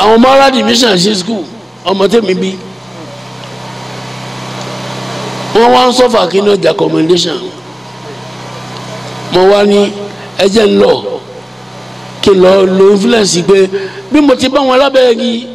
Àwọn ọmọ aládìí mission ṣe skul ọmọ tẹ́mi bí. Wọ́n wá ń sọ́fà kí ní ọjà commendation mo wá ní ẹjẹ́ ń lọ kí lọ lo influence pé bí mo ti bá wọn lábẹ́ẹ̀gì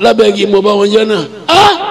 lábẹ́ẹ̀gì mo bá wọn jẹ́ náà. Ah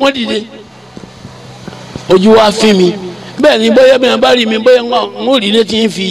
wọ́n dìde. Ojú wa fi mi. Bẹ́ẹ̀ ni bóyá wọn bá rí mi bóyá wọn ò rí ilé tí ń fi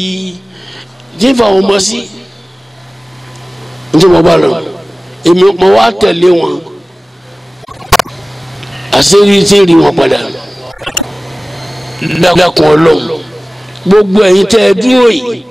tí ń fa àwọn ọmọ sí. N tí mo bá lọ èmi mo wá tẹ̀lé wọn. Àṣírí tí ń rí wọn padà. Dákun ọlọ́run. Gbogbo ẹ̀yin tẹ́ ẹ dúró yìí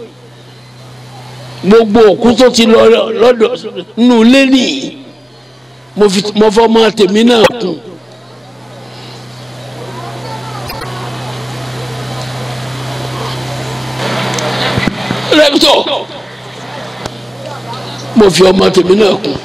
gbogbo òkú tó ti lọ lọ́dọ̀ nù lé nìyí mo fọ́ máa tèmi náà kù. dírẹ́kítọ̀ mo fi ọmọ tèmi náà kún.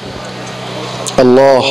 Allah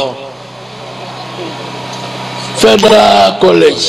Federal College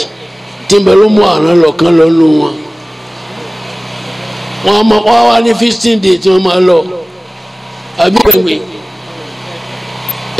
tí n bẹ ló mú àrùn lọ́kàn lọ́nu wọn wọn máa wá wá ní fifteen day tí wọn máa lọ àbí pẹ̀lú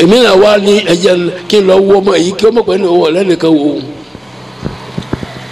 èmi náà wá ní ẹ̀jẹ̀ kí n lọ wọ́ ọmọ yìí kí ọmọ pẹ̀lú ọwọ́ lẹ́nìkan wò ó.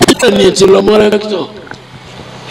bí ẹni ti lọ mọ́ rẹ́kítọ̀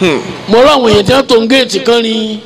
mo rọ àwọn èèyàn tí wọ́n tó ń géètì kan ni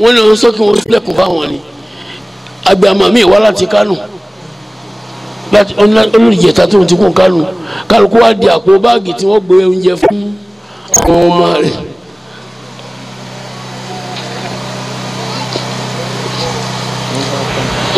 wọ́n ní wọ́n sọ kí wọ́n tilẹ̀kùn fáwọn ni àgbẹ̀ àmọ́ mi wá láti Kánò láti olùjẹta tó ń ti kún Kánò kálukú wá di àpò báàgì tí wọ́n gbé oúnjẹ fún àwọn ọmọ rẹ̀.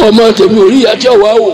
ọmọ tèmi ò rí ìyá tí ọwọ́ àwò.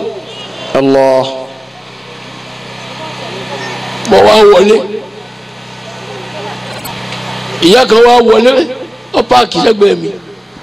Allah. mo wá wọlé ìyá kan wá wọlé ọ páàkì sẹ́gbẹ̀ẹ́ mi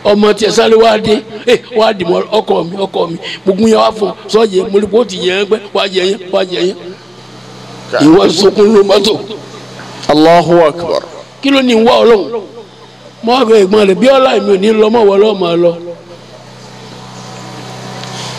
ọmọ tiẹ̀ sáré wá dé ẹ wá dì mọ́ ọkọ mi ọkọ mi gbogbo yẹn wá fọ sọ́ọ̀yẹ mọ́lẹ́pọ̀ ti yẹ ẹ gbẹ́ wá yẹ yẹn wá yẹ yẹn ìwọ sunkún ló mọ́tò. Allahu akbar. kí ló ní wá ọlọ́run mọ́ àgbẹ̀ ìgbọ́n rẹ̀ bí ọlá mi ò ní lọ mọ́ wọlé lọ.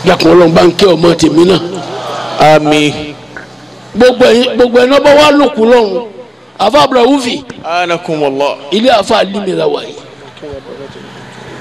dàkún ọlọ́run bá ń kẹ́ ọmọ tèmi náà. àmín. gbogbo ẹ̀ gbogbo ẹ̀ náà bá wà lókun lọ́run àfa abúlé wúfì anakum allah ilé àfa alimira wà yìí.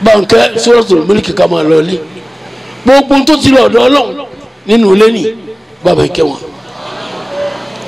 Bánkẹ́ suratul mulki ká máa lọ ilé. Gbogbo tó ti lọ ọ̀dọ̀ ọlọ́run nínú ilé ní bàbá ìkẹ́ wọn.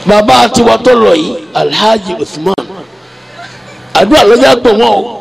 Bàbá tiwa tó lọ yìí alhaji usman. Àdúrà lọ́jà pè wọ́n o.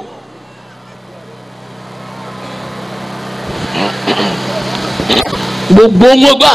Gbogbo wọn gbà.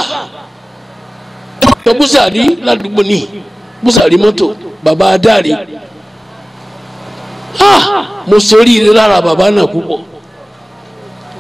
Ẹ búsàrí ládùúgbò búsàrí mọ́tò bàbá adáre ah mo ṣoríire lára bàbá náà púpọ̀.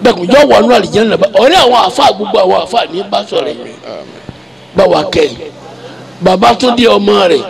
Bẹ́ẹ̀kùn yọ wọnú àlìjẹ́nà ọ̀rẹ́ àwọn àfa gbogbo àwọn àfa ní bá sọ̀rọ̀ bá wa kẹ́ ẹ̀ bàbá tó di ọmọ rẹ̀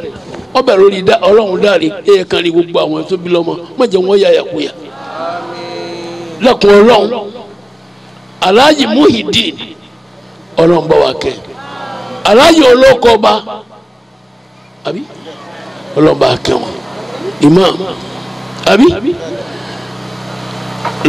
ọbẹ̀ lórí ọlọ́run dáre. Ẹ̀yẹ kan ní gbogbo àwọn tó bí lọ́mọ. Má jẹ́ wọ́n yáyà kúyà. Lẹ́kùn ọlọ́run. Aláàjì muhyiddin ọlọ́run bá kẹ́. Ẹ̀ olókọba àbí? Ọlọ́run bá kẹ́ wọn. Imam. Àbí?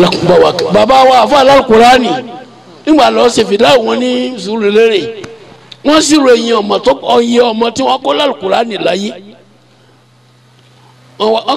Lẹ́kùn bá wa kẹ́ bàbá wa àfa alákùránì nígbà lọ́ọ́ ṣe fìdá wọn ní sùúrù lérè. Wọ́n sì ròyìn ọmọ tó ọyẹ ọmọ tí wọ́n kọ́ lálùkùránì láyé.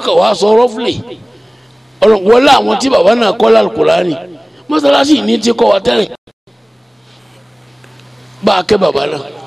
Kà wá sọ rọ́fúlì. Wọlé àwọn tí bàbá náà kọ́ lálùkùránì mọ́sálásí ní ti kọ́ wa tẹ́lẹ̀. Bá a kẹ́ bàbá náà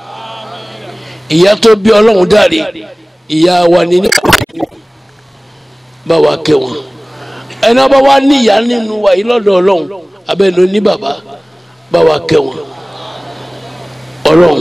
ìyá tó bí ọlọ́run dáre ìyá wa ní bá wa kẹ́ wọn. Ẹni ọba wa ní ìyá nínú wa yìí lọ́dọ̀ ọlọ́run abẹ́ni ní bàbá. Bá wa kẹ́ wọn. Ọlọ́run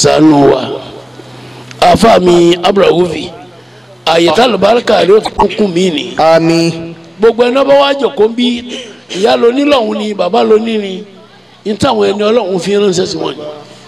ṣàánú wa. Àfàmì abrahuvi àyètá lùbáríkà rẹ kúnkún mi ni. Àmín. Gbogbo ẹni ọba wa jòkó bí ìyá lóní lọ́hùn ni bàbá lóní ni. Ní táwọn ẹni ọlọ́run fi ránṣẹ́ sí wọn ni.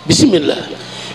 Bisimilá.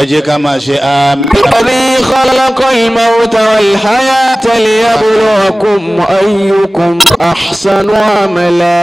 ẹ jẹ́ ká máa ṣe àmín. Bí khalaqal mawta wal hayata liyabluwakum ayyukum ahsanu amala.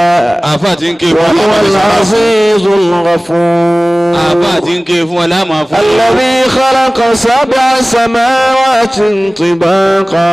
Àfà ti ń ké fún ọlọ́mọ bí sọ́kà. Wal azizul ghafur. Àfà ti ń ké fún ọlọ́mọ fún. Alladhi khalaqa sab'a samawatin tibaqa.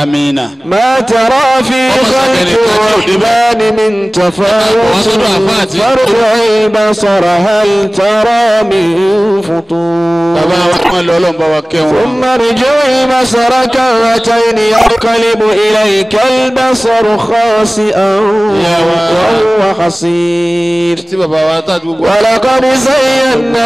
Amina. Ma tara fi khalqi rahmani min tafawut. Farji'il basara hal tara min futur bàbá wa máa lọ ọlọ́run bá wa kẹ́ wọn. ثم ارجع البصر كرتين ينقلب إليك البصر خاسئا وهو حصير tí bàbá wa tá gbogbo. ولقد زينا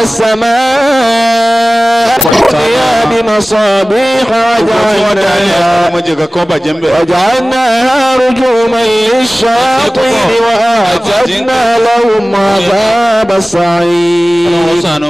السماء الدنيا بمصابيح وجعلناها ọmọ jẹ kankan bàjẹ́ ń bẹ̀. وجعلناها رجوما للشياطين وأعتدنا لهم عذاب wọ́n السعير sànù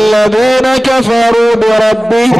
الذين كفروا بربهم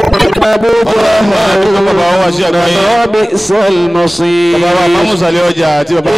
وبئس المصير.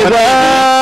إذا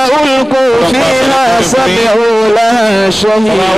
ألقوا فيها سمعوا لها شهيدا.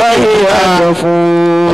وهي تفور.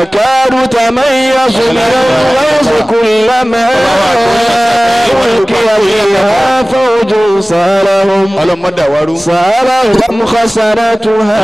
وكانوا تميز من الغيظ كلما ألقي فيها فوج سألهم. سألهم خسرتها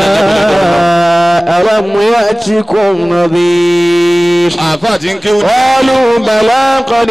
ألم يأتكم نذير àáfà tí ń ké wọ́n. قالوا بلى قد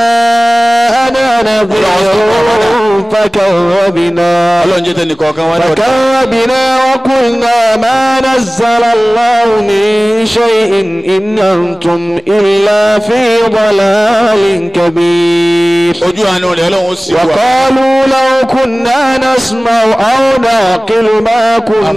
جاءنا نذير فكذبنا ọlọ́run jẹ́ tẹnì kọ̀ọ̀kan wá ní ọ̀dà. فكذبنا وقلنا ما نزل الله من شيء إن أنتم إلا في ضلال كبير ojú àánú rẹ̀ ọlọ́run ó sì wà. وقالوا لو كنا نسمع أو نعقل ما كنا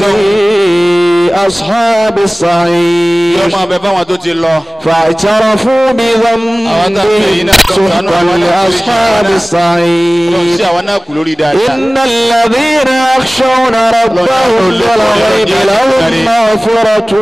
في أصحاب yóò السعير máa bẹ fáwọn tó ti lọ. فاعترفوا بذنبهم سحقا لأصحاب ọlọ́run السعير sí àwọn náà kù lórí dáadáa. إن الذين يخشون ربهم بالغيب لهم مغفرة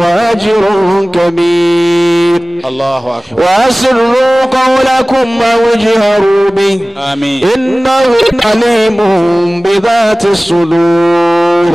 وأجر كبير Allahu akbar. وأسروا قولكم أو اجهروا به àmín. إنه عليم بذات الصدور.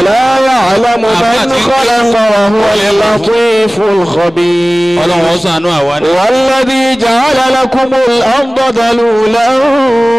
ألا يعلم من خلق وهو اللطيف الخبير. والذي جعل لكم الأرض ذلولا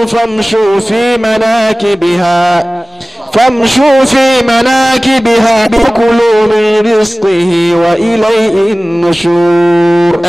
فامشوا في مناكبها فامشوا في مناكبها بكلوا من رزقه وإليه النشور.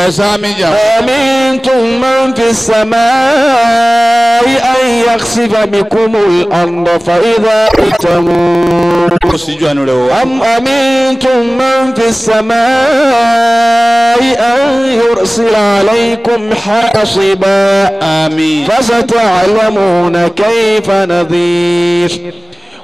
أمنتم من في السماء أن يخسف بكم الأرض فإذا تمور. أم أمنتم من في السماء أن يرسل عليكم حاصبا àmín. فستعلمون كيف نذير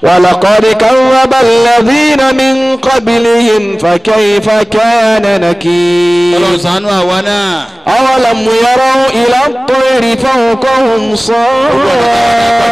ولقد كذب الذين من قبلهم فكيف كان ọlọ́run نكير ṣàánú àwa náà. أولم يروا إلى الطير فوقهم صافات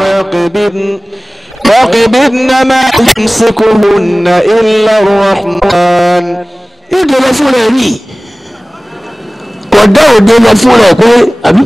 ويقبضن ويقبضن ما يمسكهن إلا الرحمن ìdè lọ fún rẹ rí kọ̀dá òde lọ fún rẹ pé àbí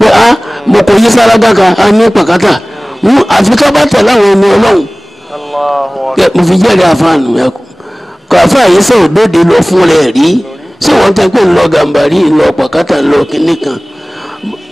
pé a mo kò yí sálágà kan a ní pàkátà mú àfi ká bá tẹ̀lé àwọn ẹni ọlọ́run. Mo fi jẹ́rìí àfààní ẹ kù kọ àfààní sẹ òdòdó lọ fún rẹ rí. Ṣé wọ́n tẹ́ pé ń lọ gàmbàrí ń lọ pàkátà ń lọ kínní kan?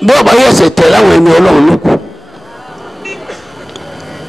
Bí ọba yẹ ẹsẹ̀ tẹ̀lé àwọn ẹni ọlọ́run ló kù.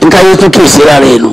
Nǹkan yẹn tó kì í síra rẹ nù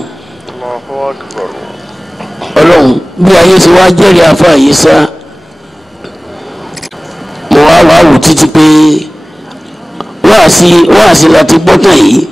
ọlọ́run bí ayé ti wá jẹ́rìí yìí sá mo wá wá wò títí pé wáàsí wáàsí láti gbọ́tàn yìí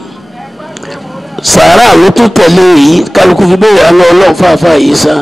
sàárà ló tún tẹ̀lé yìí kálukú fi bẹ́ẹ̀ yà lọ ọlọ́run fàáfà yìí sá.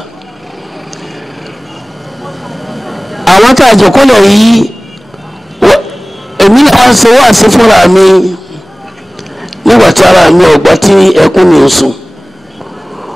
àwọn tá a jọkọ́lẹ̀ yìí èmi náà ṣe wá sí fúnra mi nígbà tí ara mi ọ̀gbà tí ẹkún mi ń sùn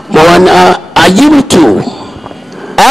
mo wá ní àjíbùtù.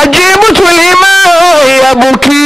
àjíbùtù lè máa ń yàgò kí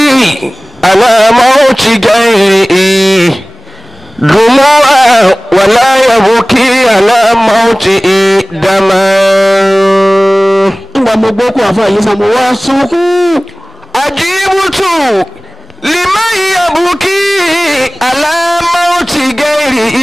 àlàmọ́ ó ti jẹ́ ìrìn. دموعا ولا يبكي على موت دما nígbà mo gbọ́ kó àfa yìí sá mo wá sunkún. عجبت لمن يبكي على موت غيره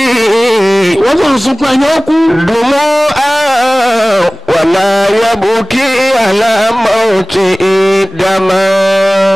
wọ́n tó ń sunkún ẹni ó kú. دموعا ولا يبكي على موت دما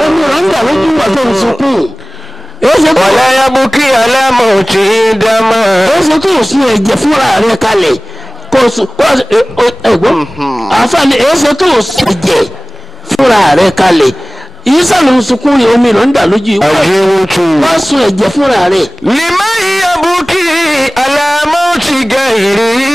omi rẹ̀ ń dà lójú wà tó ń sunkún. ọ̀la yabuki alámọ̀ tí ń dámà. ó ṣe kí òsì ẹ̀jẹ̀ fúnra rẹ̀ kalẹ̀. Kó ẹ̀gbọ́n àfààní ó ṣe kí òsì ẹ̀jẹ̀ fúnra rẹ̀ kalẹ̀. Isa ló ń yìí omi ló ń dà lójú ìwé wọ́n sun ẹ̀jẹ̀ fúnra rẹ̀. lima yabuki alámọ̀ tí gẹ̀rì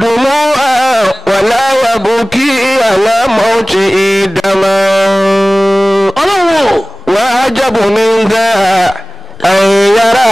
dùnmú wàlá yabuki alámọ̀ tí ìdámà. ọlọ́run o وعجب من ذا أن يرى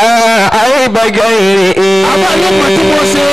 عيب غيره àfààní ọmọ tí mo ṣe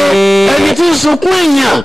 ẹni tí ń sunkún èèyàn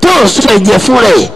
tó sun ẹ̀jẹ̀ fún rẹ̀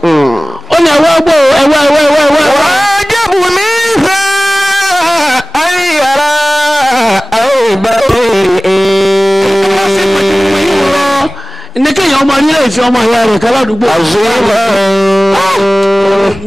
ó ní ẹwà gbọ́ ẹwà ẹwà ẹwà ẹwà ọmọ nílé ìfẹ́ ọmọ ìyá rẹ̀ kan ládùúgbò. àzìmọ́ ah!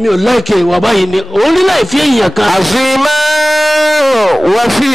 mi ò láìkè ìwà báyìí ni òun nílé ìfẹ́ èèyàn kan. àzìmọ́ wọ́n fi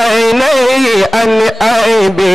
àìlẹ́ àní àìbè.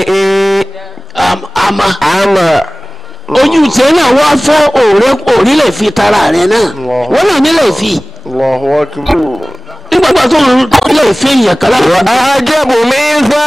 àmà. àmà. ojú tẹ̀ náà wá fọ́ òrìlẹ̀ fi tara rẹ̀ náà wọ́n náà nílé ìfi. Allahu Akbar nígbàgbà tó ń lè fẹ́ èèyàn kan láti. wà á jẹ́bù mi ń fà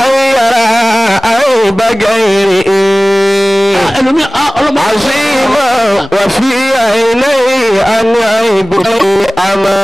àwọn yàrá àwọn ìbàgà ìrìn ah, ẹlòmí ah, ọlọ́mọ. àṣìmọ̀ wàfí àìlẹ́ àánú àìbò àmọ́.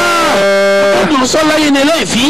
Ah, ọdún sọlá yìí ni láìfí.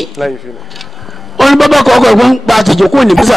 ó ní kọ̀ọ̀kan ìwọ́n ń pa àtìjókòó ní bísà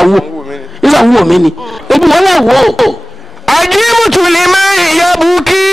wò mí ni ebi wọn náà wò ó ajibutu liman yabuki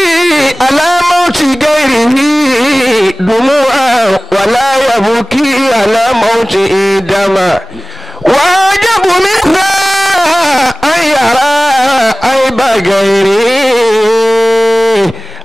alamauti gairihi dumua wala yabuki alamauti idama wajabu mithla an yara aiba gairihi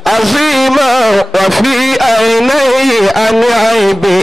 azima wafi ainihi an aibi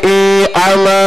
ama.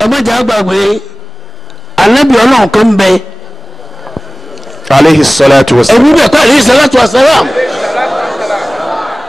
ẹ má jà gbàgbé anábìọ́nà kan bẹ́ẹ̀ aleyhi salatu wa salam. Abubakar aleyhi salatu wa salam.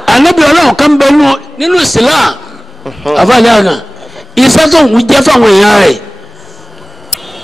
anabi Ọlọ́run kan bẹ nù nínú islam àfàlẹ́ àgàn isa tó ń jẹ́ fáwọn èèyàn rẹ̀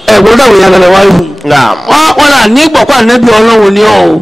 ẹ gbọ́dọ̀ àwọn èèyàn rẹ̀ wáyé fún un. wọ́n là ní gbọ̀kọ́ anabi Ọlọ́run ni ọ̀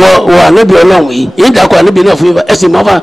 wọ wọ anabi Ọlọ́run yìí yìí dàkọ̀ anabi náà fún yìí ẹ sì mọ́ fà.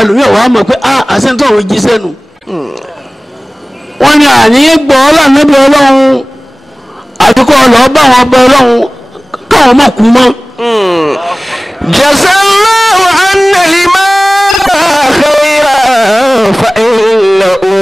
ẹlòmíràn wàá mọ̀ pé a àṣẹ tó ń jí sẹ́nu. Hmm. wọ́n ní àní gbọ́ ọlọ́run anabi Ọlọ́run àdúgbò ọlọ́ọ̀ bá wọn bọ ọlọ́run káwọn mọ̀ kú mọ́. jazalahu anna lima khaira fa innahu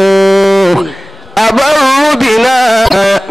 abarru bina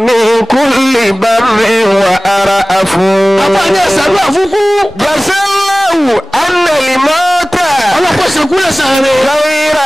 min kulli barri wa arafu. àbá ní ẹ̀sán ló àfukú. jazalahu anna lima ta. ọlọ́pàá ṣekú lẹ́sàn rẹ̀. khaira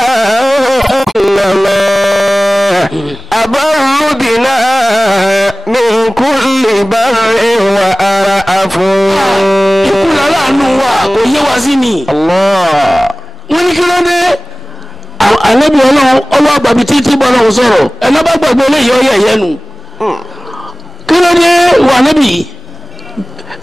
ọ̀nàmọ́ abarru bina. كل بر وأرأف ikú làlánú wa kò yé wa sí ni الله wọ́n ní kí ló dé àwọn ànábì ọlọ́run ọlọ́wọ́ gbàgbé títí bọ́ ọlọ́run sọ̀rọ̀ ẹ̀ná bá gbàgbé eléyìí ọyẹ ẹ̀yẹ nu kí ló dé wà ànábì yìí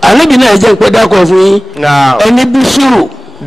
ànábì náà jẹ́ ìpẹ́ dákọ̀ fún yín نعم ẹni bíṣírù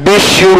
بشر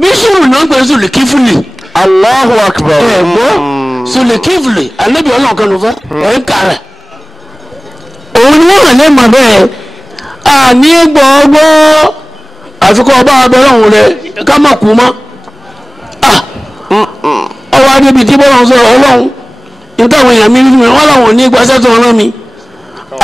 bíṣírù náà ń pè é sùlùkífìlì الله أكبر ẹ̀ gbọ́ sùlùkífìlì ànábì ọlọ́run kan ló fẹ́ ẹ̀ ń kàrẹ̀ òun ni wọ́n hàn ní ìmọ̀ bẹ́ẹ̀ àní gbọ́gbọ́ àfikún ọba abẹ́rẹ́ rẹ̀ ká má kú mọ́. Ọwọ́ adébi tí bọ́lá ń sọ̀rọ̀ ọlọ́run nítawọn èèyàn mi nínú mi wọ́n làwọn ní gbàṣẹ́ tó rán mi.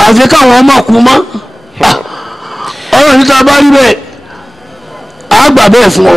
Àfi káwọn ọmọ kú mọ́. Ọlọ́run níta bá rí bẹ́ẹ̀ á gbà bẹ́ẹ̀ fún ọ.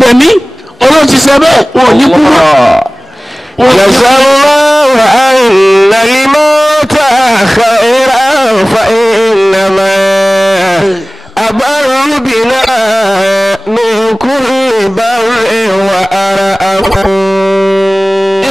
Bẹ̀mí ọlọ́run ti wọn ò ní kú mọ́. ní جزا الله أن الموت خيرا فإنما أبر بنا من كل بر وأرأف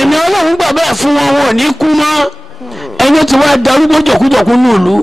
èmi ọlọ́run gbà bẹ́ẹ̀ fún wọn wọn ò ní kú mọ́ ẹni tí wàá darúgbó jọ̀kújọ̀kú ní ìlú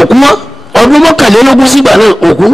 òkú mọ́ ọdún mọ́kànlélógún sígbà náà òkú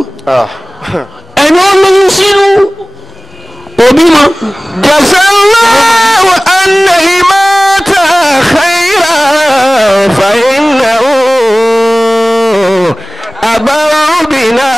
ẹni ó lóyún sínú òbí mọ. jazalahu anna imata khayra fa'innahu abaru bina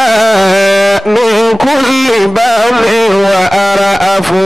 min kulli bawli wa arafu.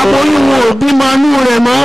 aboyún wo òbí mọ inú rẹ̀ mọ́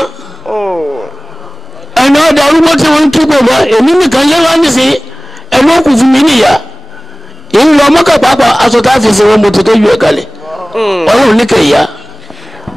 ẹni ọ̀dà arúgbó tí wọ́n ń túbọ̀ bọ́ èmi nìkan yẹ́ wá nísìnyí ẹni mi nìyà ìlú ọmọkà pàápàá aṣọ tá wọn mo tó yú ẹ kalẹ̀ ọlọ́run ní kẹ̀yà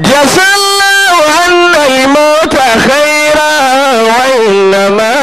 جزا الله أن الموت خيرا وإنما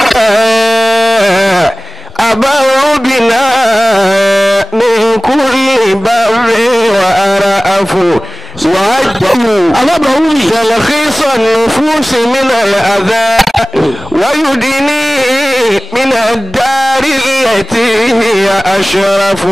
أبر بنا من كل بر وأرأف وأجل alábàáwùrì تلخيص النفوس من الأذى ويدني من الدار التي هي أشرف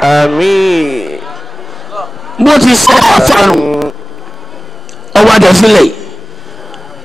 àmín. bó ti sọ àfàànù ọwọ́ àjọ sílẹ̀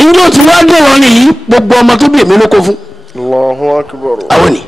ìjọ tí wàá dẹ̀rọ nìyí gbogbo ọmọ tó bí èmi ló kó fún. Allahu akbar. àwọn ni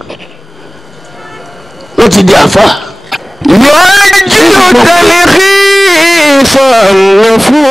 wọ́n ti di àfa. yóò jí òtẹ́lẹ̀ kí ìsọ̀rọ̀ fún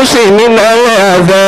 òsì nínú àwọn àgbà.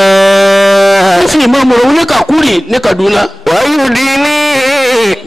wọ́n fi ìmọ̀ ọmọ òun ní Kakuri ní Kaduna. wàá yóò di ní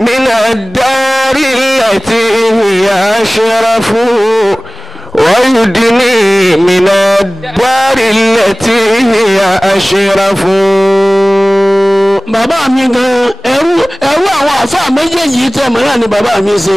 nínú àdárí. التي هي أشرف ويدني من الدار التي هي أشرف bàbá mi gan ẹrú ẹrú àwọn àfa méjèèjì yìí tẹ̀ mọ́ náà ni bàbá mi ṣe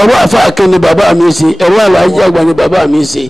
ẹrú àfa akin ni bàbá mi ṣe ẹrú alájí àgbà ni bàbá mi ṣe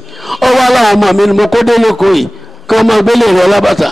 ọwọ́ aláwọn ọmọ mi ni mo kó délé kó yìí kí wọ́n máa gbélé rẹ lábàtà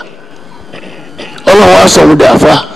ọlọ́run wa sọ̀rọ̀ dàfa الله أكبر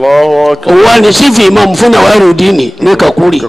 òun ni sífì imam fún Nawairu Dini ní Kakuri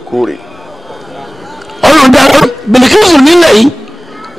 ọlọ́run dáa Bilikisu nílẹ̀ yìí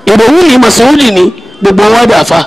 ìròyìn ní Masudi ni gbogbo wọn dà fa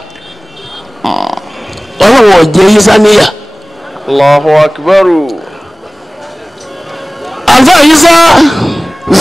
ah, ọlọ́run ọ̀jẹ̀ yíṣá níyà. Allahu akbar. Alfa yíṣá.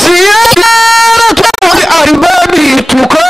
Ziyara tó wọ́n àrùbábì tukọ́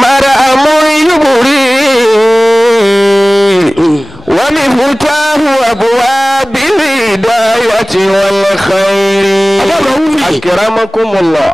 mara amóyúbùrí. ومفتاح أبواب الهداية والخير أكرمكم الله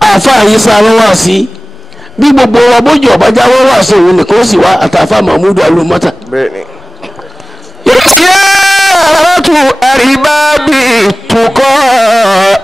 àfa yìí sá ló wá sí bí gbogbo wa bójú ọba jáwé wá sí òun nìkan ó sì wá àtàfà mahmudu alumata. بني زيارة أرباب تقى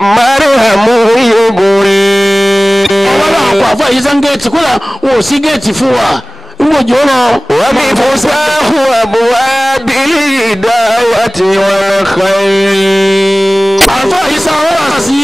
مرهم يبري wọ́n náà kọ àfọ yìí sàn géètì kódà wọn ò sí géètì fún wa wòjò rọ. wàbí fúnṣáhù àbúwá bílí ìdáwà tí wọ́n kàn yín. àfọ àyíṣà ọlọ́run sí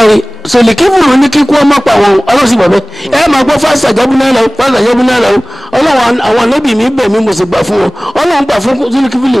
ẹ̀rí sèlékébùrù ní kíkú ọmọ pa àwọn ọlọ́run sí bàbá ẹ máa gbọ́ fásitì àjẹbù náà lẹ́wọ̀ fásitì àjẹbù náà lẹ́wọ̀ ọlọ́run àwọn anábì mi bẹ̀ mí mo sì gbà fún wọn. Ọlọ́run gbà fún sèlékébùrù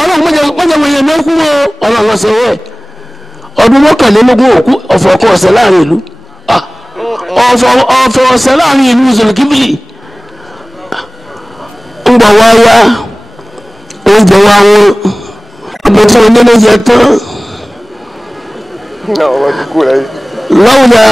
ọlọ́run mọ̀jẹ̀ wọ̀nyẹn mẹ́kú wọn ọlọ́run ń bọ̀ wá wá oúnjẹ wa wọn àbò tí wọn nílé jẹ tán. lọ́wọ́dà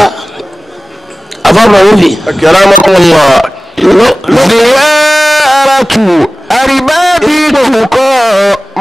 àfọwọ́bàwọ́bì. akẹ́rọ ọmọkùnrin wa. dìyàrátù àríbábí tukọ̀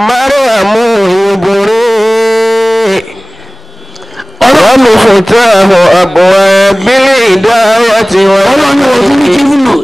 mariamu ìbòrè. ọlọ́run fòtẹ́ àbọ̀ àbọ̀ abílẹ̀ ìdáwọ́ tiwọn. ọlọ́run ò tún ní kí n lò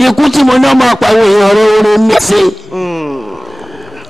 ikú tí mo náà máa pariwo èèyàn rẹ orin mi ṣe.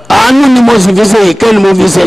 Àánú ni mo sì fi ṣe ìkẹ́ ni mo fi ṣe.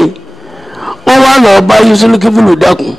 Wọ́n wá lọ bá yusuf kífùlù dákun.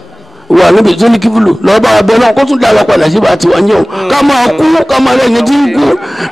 Wà níbi tóní kífùlù lọ́ọ́ bá abẹ náà kó tún dára padà síbi àti wà nyẹ́wò ká máa kú ká máa lẹ́yìn tí ń kú.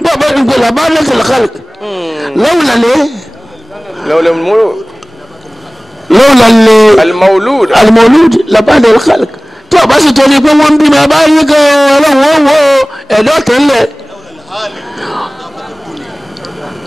Bàbá dùgbò làbá lẹ́sẹ̀ lẹ́kàlẹ̀ lẹ́wùlálẹ́ lẹ́wùlálẹ́ alimawulud làbá lẹ́sẹ̀ lẹ́kàlẹ̀ tí a bá sì torí pé wọ́n ń bímọ abáyé gan-an ọlọ́run ó wo ẹ̀dọ́ tẹ́lẹ̀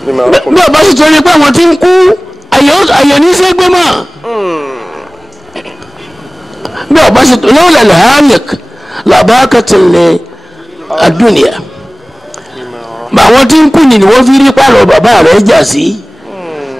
bí bá sì torí pé àwọn tí ń kú àyè ní sẹ́ gbé mọ́. Bí bá sì torí lọ́wọ́ lẹ́lẹ̀ halik labakatìlẹ̀ adúniya bá àwọn tí ń kú ni wọ́n fi rí pààrọ̀ bàbá rẹ̀ jà sí.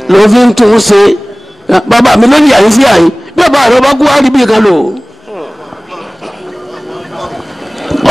Ló fi ń tún ṣe. Bàbá mi lónìí àyè sí àyè. Bí bàbá rẹ̀ bá kú á rí bí kan lò.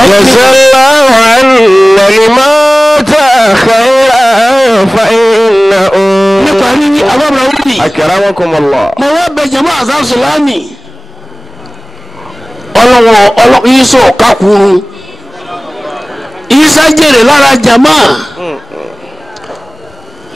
جزى الله عنا الموت خيرا فإنه nípa rírí abábọ̀rọ̀ wúni أكرمكم الله mo wá bẹ jama azar sulami ọlọ́wọ́ ọlọ́wọ́ yíṣọ́ kakuru yíṣá jèrè lára jama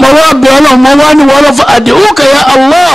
mo wá bẹ ọlọ́wọ́ mo wá ní wọ́n lọ́fọ́ àdéhùn kẹyà allah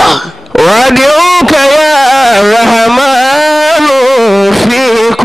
وادعوك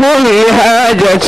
يا رحمن في كل حاجة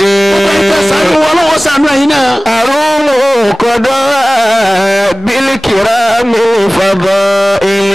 sanu wọn lọ́wọ́ sanu ẹ̀yin náà أروم قضاء بالكرام فضائل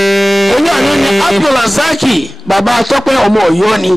èyí àná ni abdulrasaki baba tọpẹ ọmọ Ọ̀yọ́ ni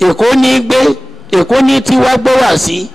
èkó ní gbé èkó ní tiwa gbé wá sí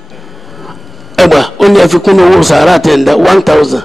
ẹgbà ó ní ẹ fi kún owó sàrà tẹ̀ǹdà one thousand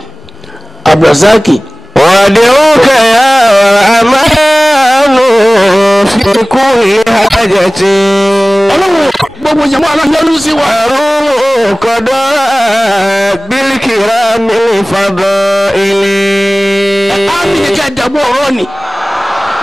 abdulrasaki وادعوك يا رحمن في كل حاجة ọlọ́run gbogbo jẹ̀mọ́ aláyọ̀lú sí wa. ẹ̀rù kọ̀dọ̀ bílíkìrá mi fàdọ̀ ilé. ẹ̀ka mi ni kẹ́ dàgbọ́ ọ̀rọ̀ ni.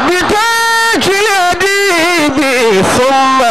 bìtẹ́ jílẹ̀ dí ibi ìfúnmá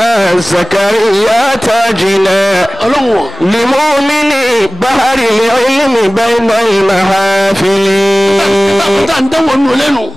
zakariya tajilẹ̀. ọlọ́run. limu mi ni bahari ni olimi bẹ́ẹ̀ náà ìmọ̀ ha fi.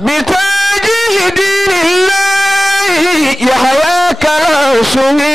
bìtẹ́ jílẹ̀ dí ilé yàrá kala sunbi.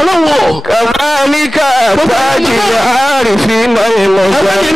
ọlọ́wọ́. kàmáníkà tájì àrífì máyì mọ̀sá ní.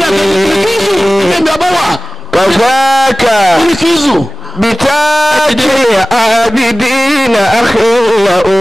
kàfáàkà. bìtájì àbídínà àkìlà o.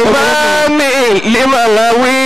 ìmáàmì limalawi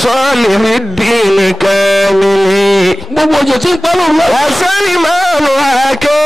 sọ́ọ̀lì dín kàmìlì. gbogbo ọjọ́ tí ń pẹ́ lóru. wàá sẹ́ni máa ń wá.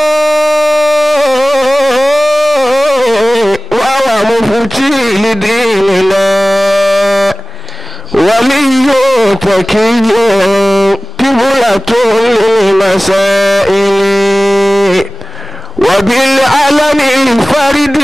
وهو مفتي لديننا ولي تكي قبلة للمسائل وبالعلم الفرد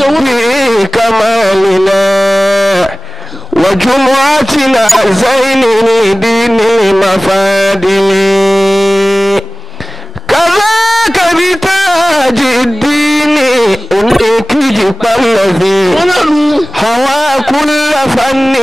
ربي كمالنا وجمعتنا زين لدين المفادل كذاك بتاج الدين أنكج الذي wọ́n náà nu. هوى كل فن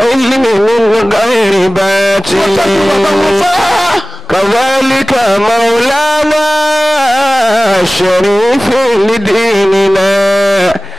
علم من غير باطل bàbá wọn fà. كذلك مولانا شريف لديننا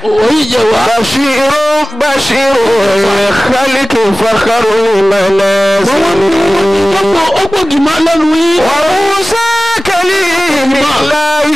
òyìn jẹ wá. بشير بشير الخلق فخر المنازل gbogbo ó gbòdì máa lẹ́nu yín. وموسى كليم الله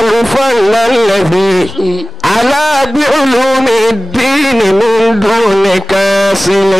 الفضل الذي على بعلوم الدين من دون كاسل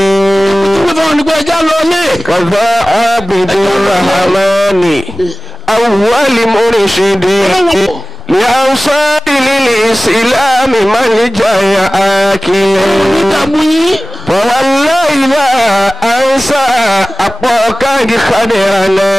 wọ́n fọwọ́n nípa ẹja lọ lé. كذا عابد الرحمن أول مرشد لأنصار للإسلام ملجأ آكل ìdààmú yín. فوالله لا أنسى أبوك خدرنا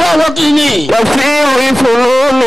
káwọn kì í ní. وفي فنون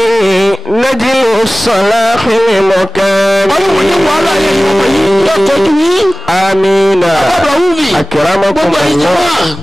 نجل الصلاح المكان ọlọ́run ní wàhálà yẹn yóò wọ̀ yín yóò tọ́jú yín. آمين bàbá wúvi. أكرمكم gbogbo ẹ̀yin jẹ́ الله wá.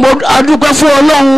mo adúpẹ́ fún ọlọ́run.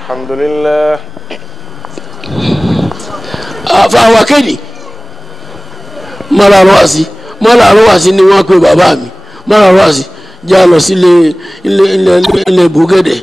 alhamdulillah àfàwọn akéde mọ́ra rọ́ọ̀sì mọ́ra rọ́ọ̀sì ni wọ́n pe bàbá mi mọ́ra rọ́ọ̀sì já lọ sí ilé ilé ilé bùgẹ́dẹ̀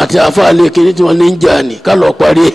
àti àfáàlẹ̀ kiri tí wọ́n ní ń jà ní kálọ̀ parí ẹ̀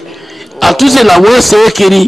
àtúnṣe làwọn ṣe kiri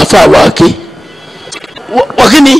àfáàwọ̀ àké wọ́kíní.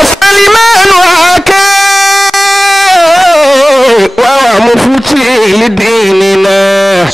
ọ̀sẹ̀lì mẹ́nu àké wà wà mú fútì ìlídìí nínú.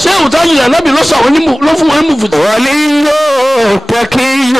ṣé òtájú ìyànnábì ló sọ àwọn ló fún wọn ní mùfùtì. wọ́n ní yóò. mùfùtù. ولي تكي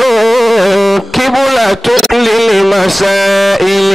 كبلة للمسائل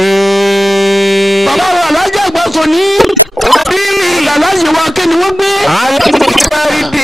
bàbá wa alájà àgbà sọ ní. ìlàlájì wa ké ni wọ́n gbé. على البرد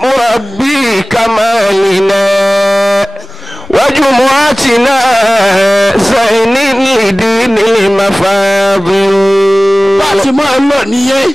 مربي كمالنا وجمعتنا زين لدين المفاضل bá a ti máa lọ nìyẹn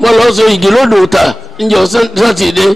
mo lọ sọ igi lódò ta njọ sátidé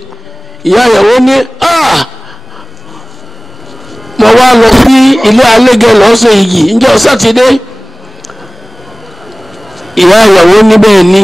ìyá ìyàwó ní "Ah, mo wá lọ sí ilé alégẹ lọ́sẹ̀ yìí ǹjọ́ sátidé ìyá ìyàwó níbẹ̀ ni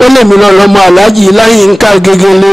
ó lè mí lọ́ọ́ lọ́mọ aláàjì láyé nǹka gegele.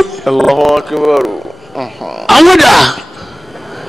àwọn dà.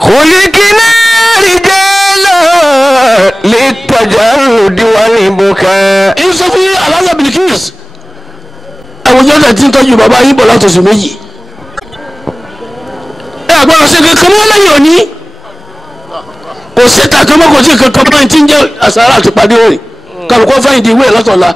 kò ní kí náà rí jẹ́ lọ́ọ́ lè tọ́jà lòdì wá ní ibùkẹ́. ń sọ fún alága bilikis àwùjọ náà ti ń tọ́jú bàbá yín bọ̀ látọ̀sùn méjì. ẹ àgbọ̀rọ̀ ṣe kankan mọ́ lẹ́yìn òní kò sí kankan mọ́ kò sí kankan mọ́ tí ń jẹ́ àsárá àti pàdé òrì hmm. kàlùkọ́ fẹ́yìn di ìwé lọ́tọ̀ọ̀la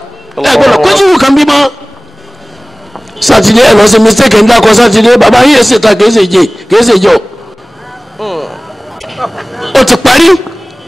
ẹ gbọ́dọ̀ kó tí kan bí mọ́. sátidé ẹ lọ sí mistake ń dákọ sátidé bàbá yìí èsì ta kìí ṣe jẹ kìí hmm. o ti parí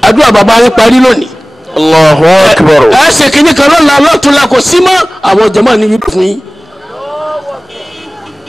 àdúrà bàbá yín parí lónìí. Allahu Akbar. ẹ ṣe kìíní kan lọ́la lọ́túnla kò sí mọ́ àwọn jàmáà ní wípé fún yín.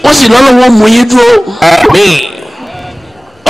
wọ́n sì lọ́lọ́wọ́ mú yín dúró.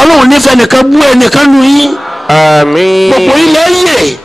Ọlọ́run nífẹ̀ẹ́ nìkan bú ẹnìkan nù yín àmín. gbogbo ilẹ̀ yẹ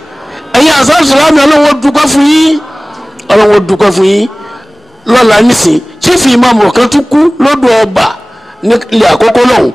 ẹ̀yin àṣàṣù lámì ọlọ́wọ́ dúpẹ́ fún yín. Ọlọ́wọ́ dúpẹ́ fún yín. Lọ́la nísìn ṣífì ìmọ̀mù kan tún ọba nílẹ̀ àkókò lọ́hùn.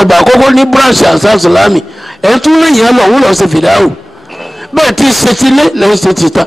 Ọba àkókò ní branch àṣàṣù lámì ẹ̀ tún lẹ́yìn ẹ̀ lọ́hùn lọ́sẹ̀ fìdáhù bẹ́ẹ̀ tí ṣetílé lẹ́yìn ṣe ti ta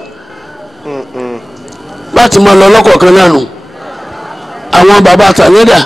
láti máa lọ lọ́kọ̀ọ̀kan lánàá àwọn bàbá àtàlẹ́dà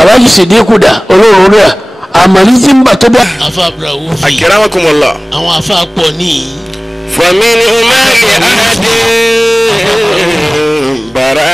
alájùsídìkù dà olóòórùn rẹ̀ àmàlí tí ń bà afa abdulrahu fi. akiramakumala. àwọn afa pọ̀ ní. famini umali ahadi bara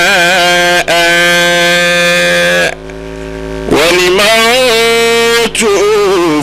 wali mautu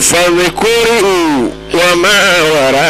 fadhkuru wa ma wara.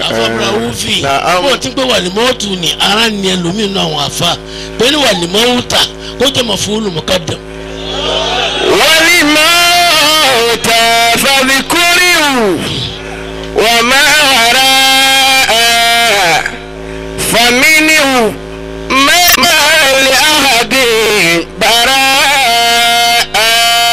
afa abdulrahu fi. bó ti pé wali mautu ni ara ni ẹlòmíì nù àwọn afa pé ní wali mauta kó jẹ́ mọ̀ fún olùmọ̀kadà. wali mautu. service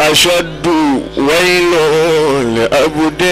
أشد ويل لأبد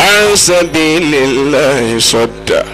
عن سبيل الله صد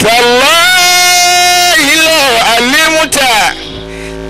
تالله لو علمت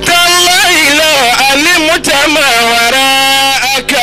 تالله علمت ما وراءك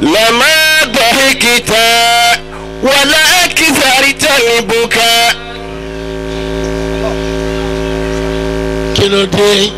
لما ضحكت ولا أكثرت البكاء kí ló dé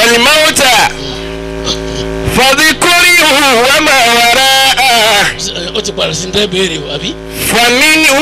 wọlìmọ́wútà fàdíkúrì hù wàmà wàrà á. ó ti parí sí ní bẹ́ẹ̀rẹ̀ o àbí. fàmínú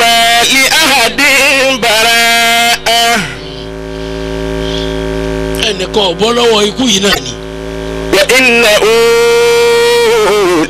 màálí àhàdé bàrà á. ẹnìkan ò bọ́ lọ́wọ́ ikú yìí náà ni. wà á nà ó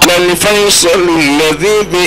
lálífàyèsọ́lù lẹ́bí bí.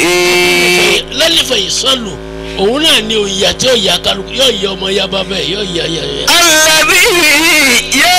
lálífàyèsọ́lù òun náà ni òyà tí òyà kálukú yóò yẹ ọmọ yaba bẹ́ẹ̀ yóò yẹ yẹ. alábí yẹ.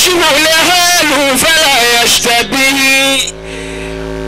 ينكشف الحال فلا يشتبه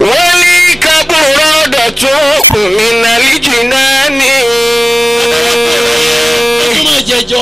وليك برودة من الجنان ọdún máa jẹjọ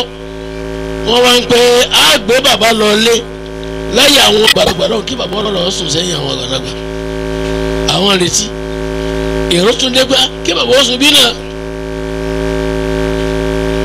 wọn wá ń pẹ á gbé bàbá lọ lé láyé àwọn gbàlagbà náà kí bàbá ọlọ́rọ̀ sùn sẹ́yìn àwọn gbàlagbà àwọn retí èrò tún dé pé kí bàbá ó sùn bí náà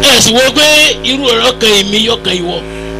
ẹ sì wọ pé irú ọ̀rọ̀ kan èmi yọkàn ìwọ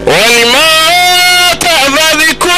والموت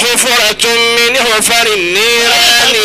hufura tún mi ní hufari nírani.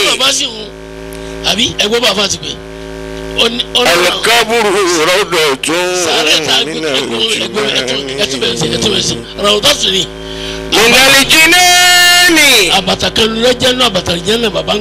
àbí ẹgbẹ́ bàbá àti pé. alikaburu rọ́dọ̀ tún nínú ìjìnlẹ̀. rọ́dọ̀ tún ni. minali jinani. àbàtà kan lọ́jẹ́ náà àbàtà jẹ́ náà bàbá ń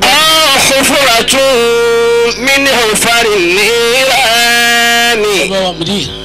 bá. ọ̀ hufura tún mi ní hufari nírani. bàbá wa mìíràn.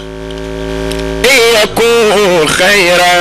يكون خيرا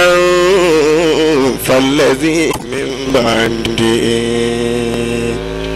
فالذي من بعدي.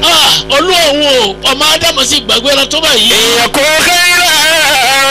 آه الله وما دام سيك بغير توبة يكون خيرا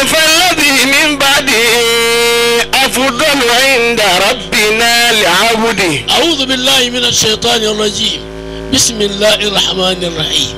فالذي من بعدي. أفضل عند ربنا لعبده. أعوذ بالله من الشيطان الرجيم. بسم الله الرحمن الرحيم.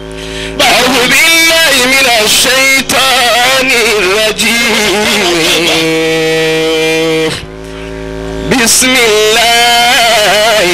أعوذ بالله من الشيطان الرجيم بسم الله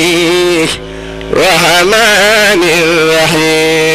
الرحمن الرحيم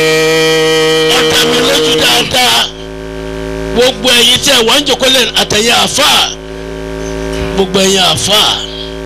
ọ̀tá mi lójú dáadáa gbogbo ẹ̀yin tí ẹ wá ń jòkó lẹ́nu àtẹ̀yìn àfà gbogbo ẹ̀yin àfà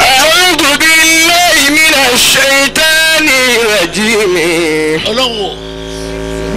أعوذ بالله من الشيطان الرجيم ọlọ́run o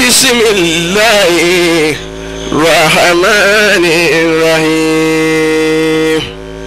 بسم الله الرحمن الرحيم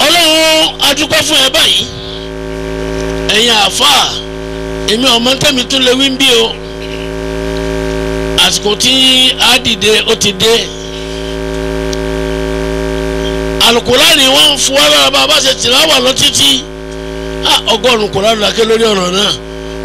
ọlọ́run adúpẹ́ fún ẹ báyìí ẹ̀yin àfà èmi ọmọ tẹ́mi tún lè wí ń bí o àsìkò tí a dìde ó ti dé alukurani wọn fún wa lára bá a bá ṣe tìláwà lọ títí ah, ọgọ́rùn-ún kurani la ké lórí ọ̀rọ̀ náà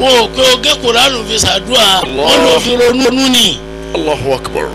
wọn ò pé ogé kurani fi ṣàdúrà wọn ló fi ronú ni الله أكبر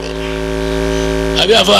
àbí àfa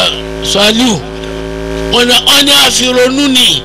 sọ́ọ́lù wọn ni wọn ní àfirònú ni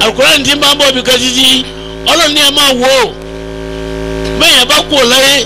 alukurani tí ń bá ń bọ̀ bí ká títí ọlọ́run ní ẹ máa wò ó bẹ́ẹ̀ yẹn bá kú ọ láyé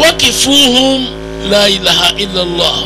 wọ́n kì í fún un la ilaha illallah.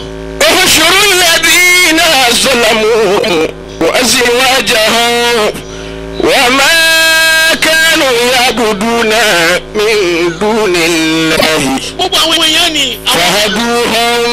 احشروا الذين ظلموا وأزواجهم kánú yabudu náà mi dúni lẹ́yìn. gbogbo àwọn èèyàn ni. fàdú hàn.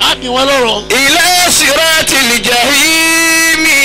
a bí wọn lọ́rọ̀. ila siratil jahimi.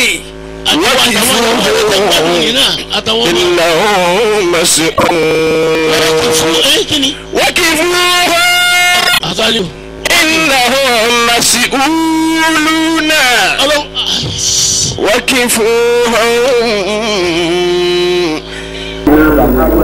wọ́n ti fún un. innahum mas'ulun. wọ́n ti fún un. innahum mas'ulun. wọ́n ti fún un. اللهم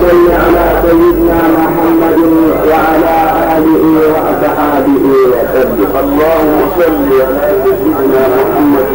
صل على سيدنا محمد وعلى آله واصحابه وسلم. اللهم صل على سيدنا محمد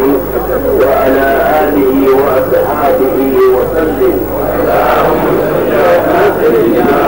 وعلى آله واصحابه وسلم. اللهم صل على سيدنا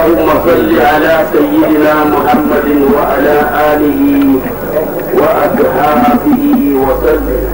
اللهم صل على سيدنا محمد وعلى آله وأصحابه وسلم.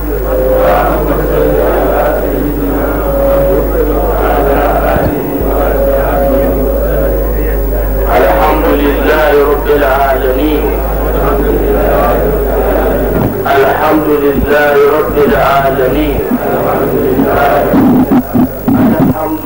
الحمد لله رب العالمين. الحمد لله رب العالمين.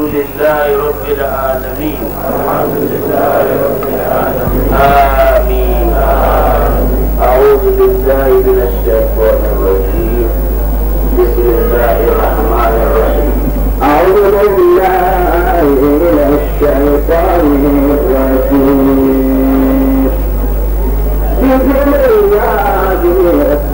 الحمد لله رب العالمين. آمين. أعوذ بالله من الشيطان الرجيم. بسم الله الرحمن الرحيم. أعوذ بالله من الشيطان الرجيم. بسم الله الرحمن الرحيم.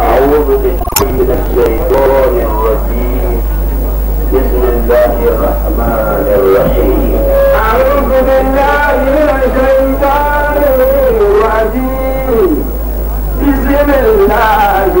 أعوذ بالله من الشيطان الرجيم. بسم الله الرحمن الرحيم. أعوذ بالله من الشيطان الرجيم. بسم الله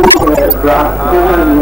الرحمن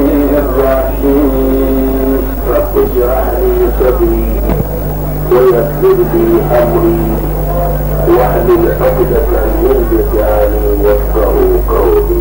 الرحيم. رب اشرح لي صدري ويسر لي أمري واحلل عقدة من لساني يفقهوا قولي.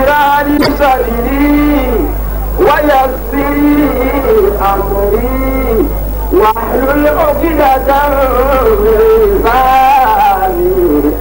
اشرح لي صدري ويسر لي أمري واحلل عقدة من لساني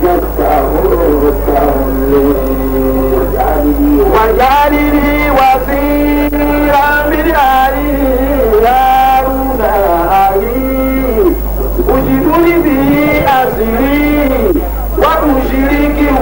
يفقهوا قولي واجعل لي وزيرا من أهلي هارون أخي أجد به أسري وأشركه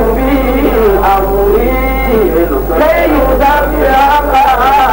lẹ́yìn ìdájí àbá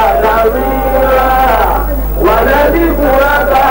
àdàríra wàlẹ́bí kúrò àbá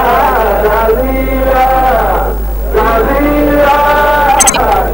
àdàríra àdàríra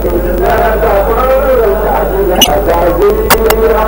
ìlẹ́dàgbọ́rọ̀ àdàríra àdàríra.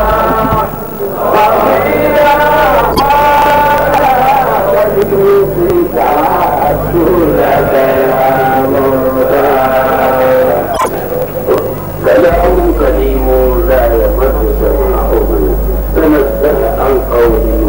عن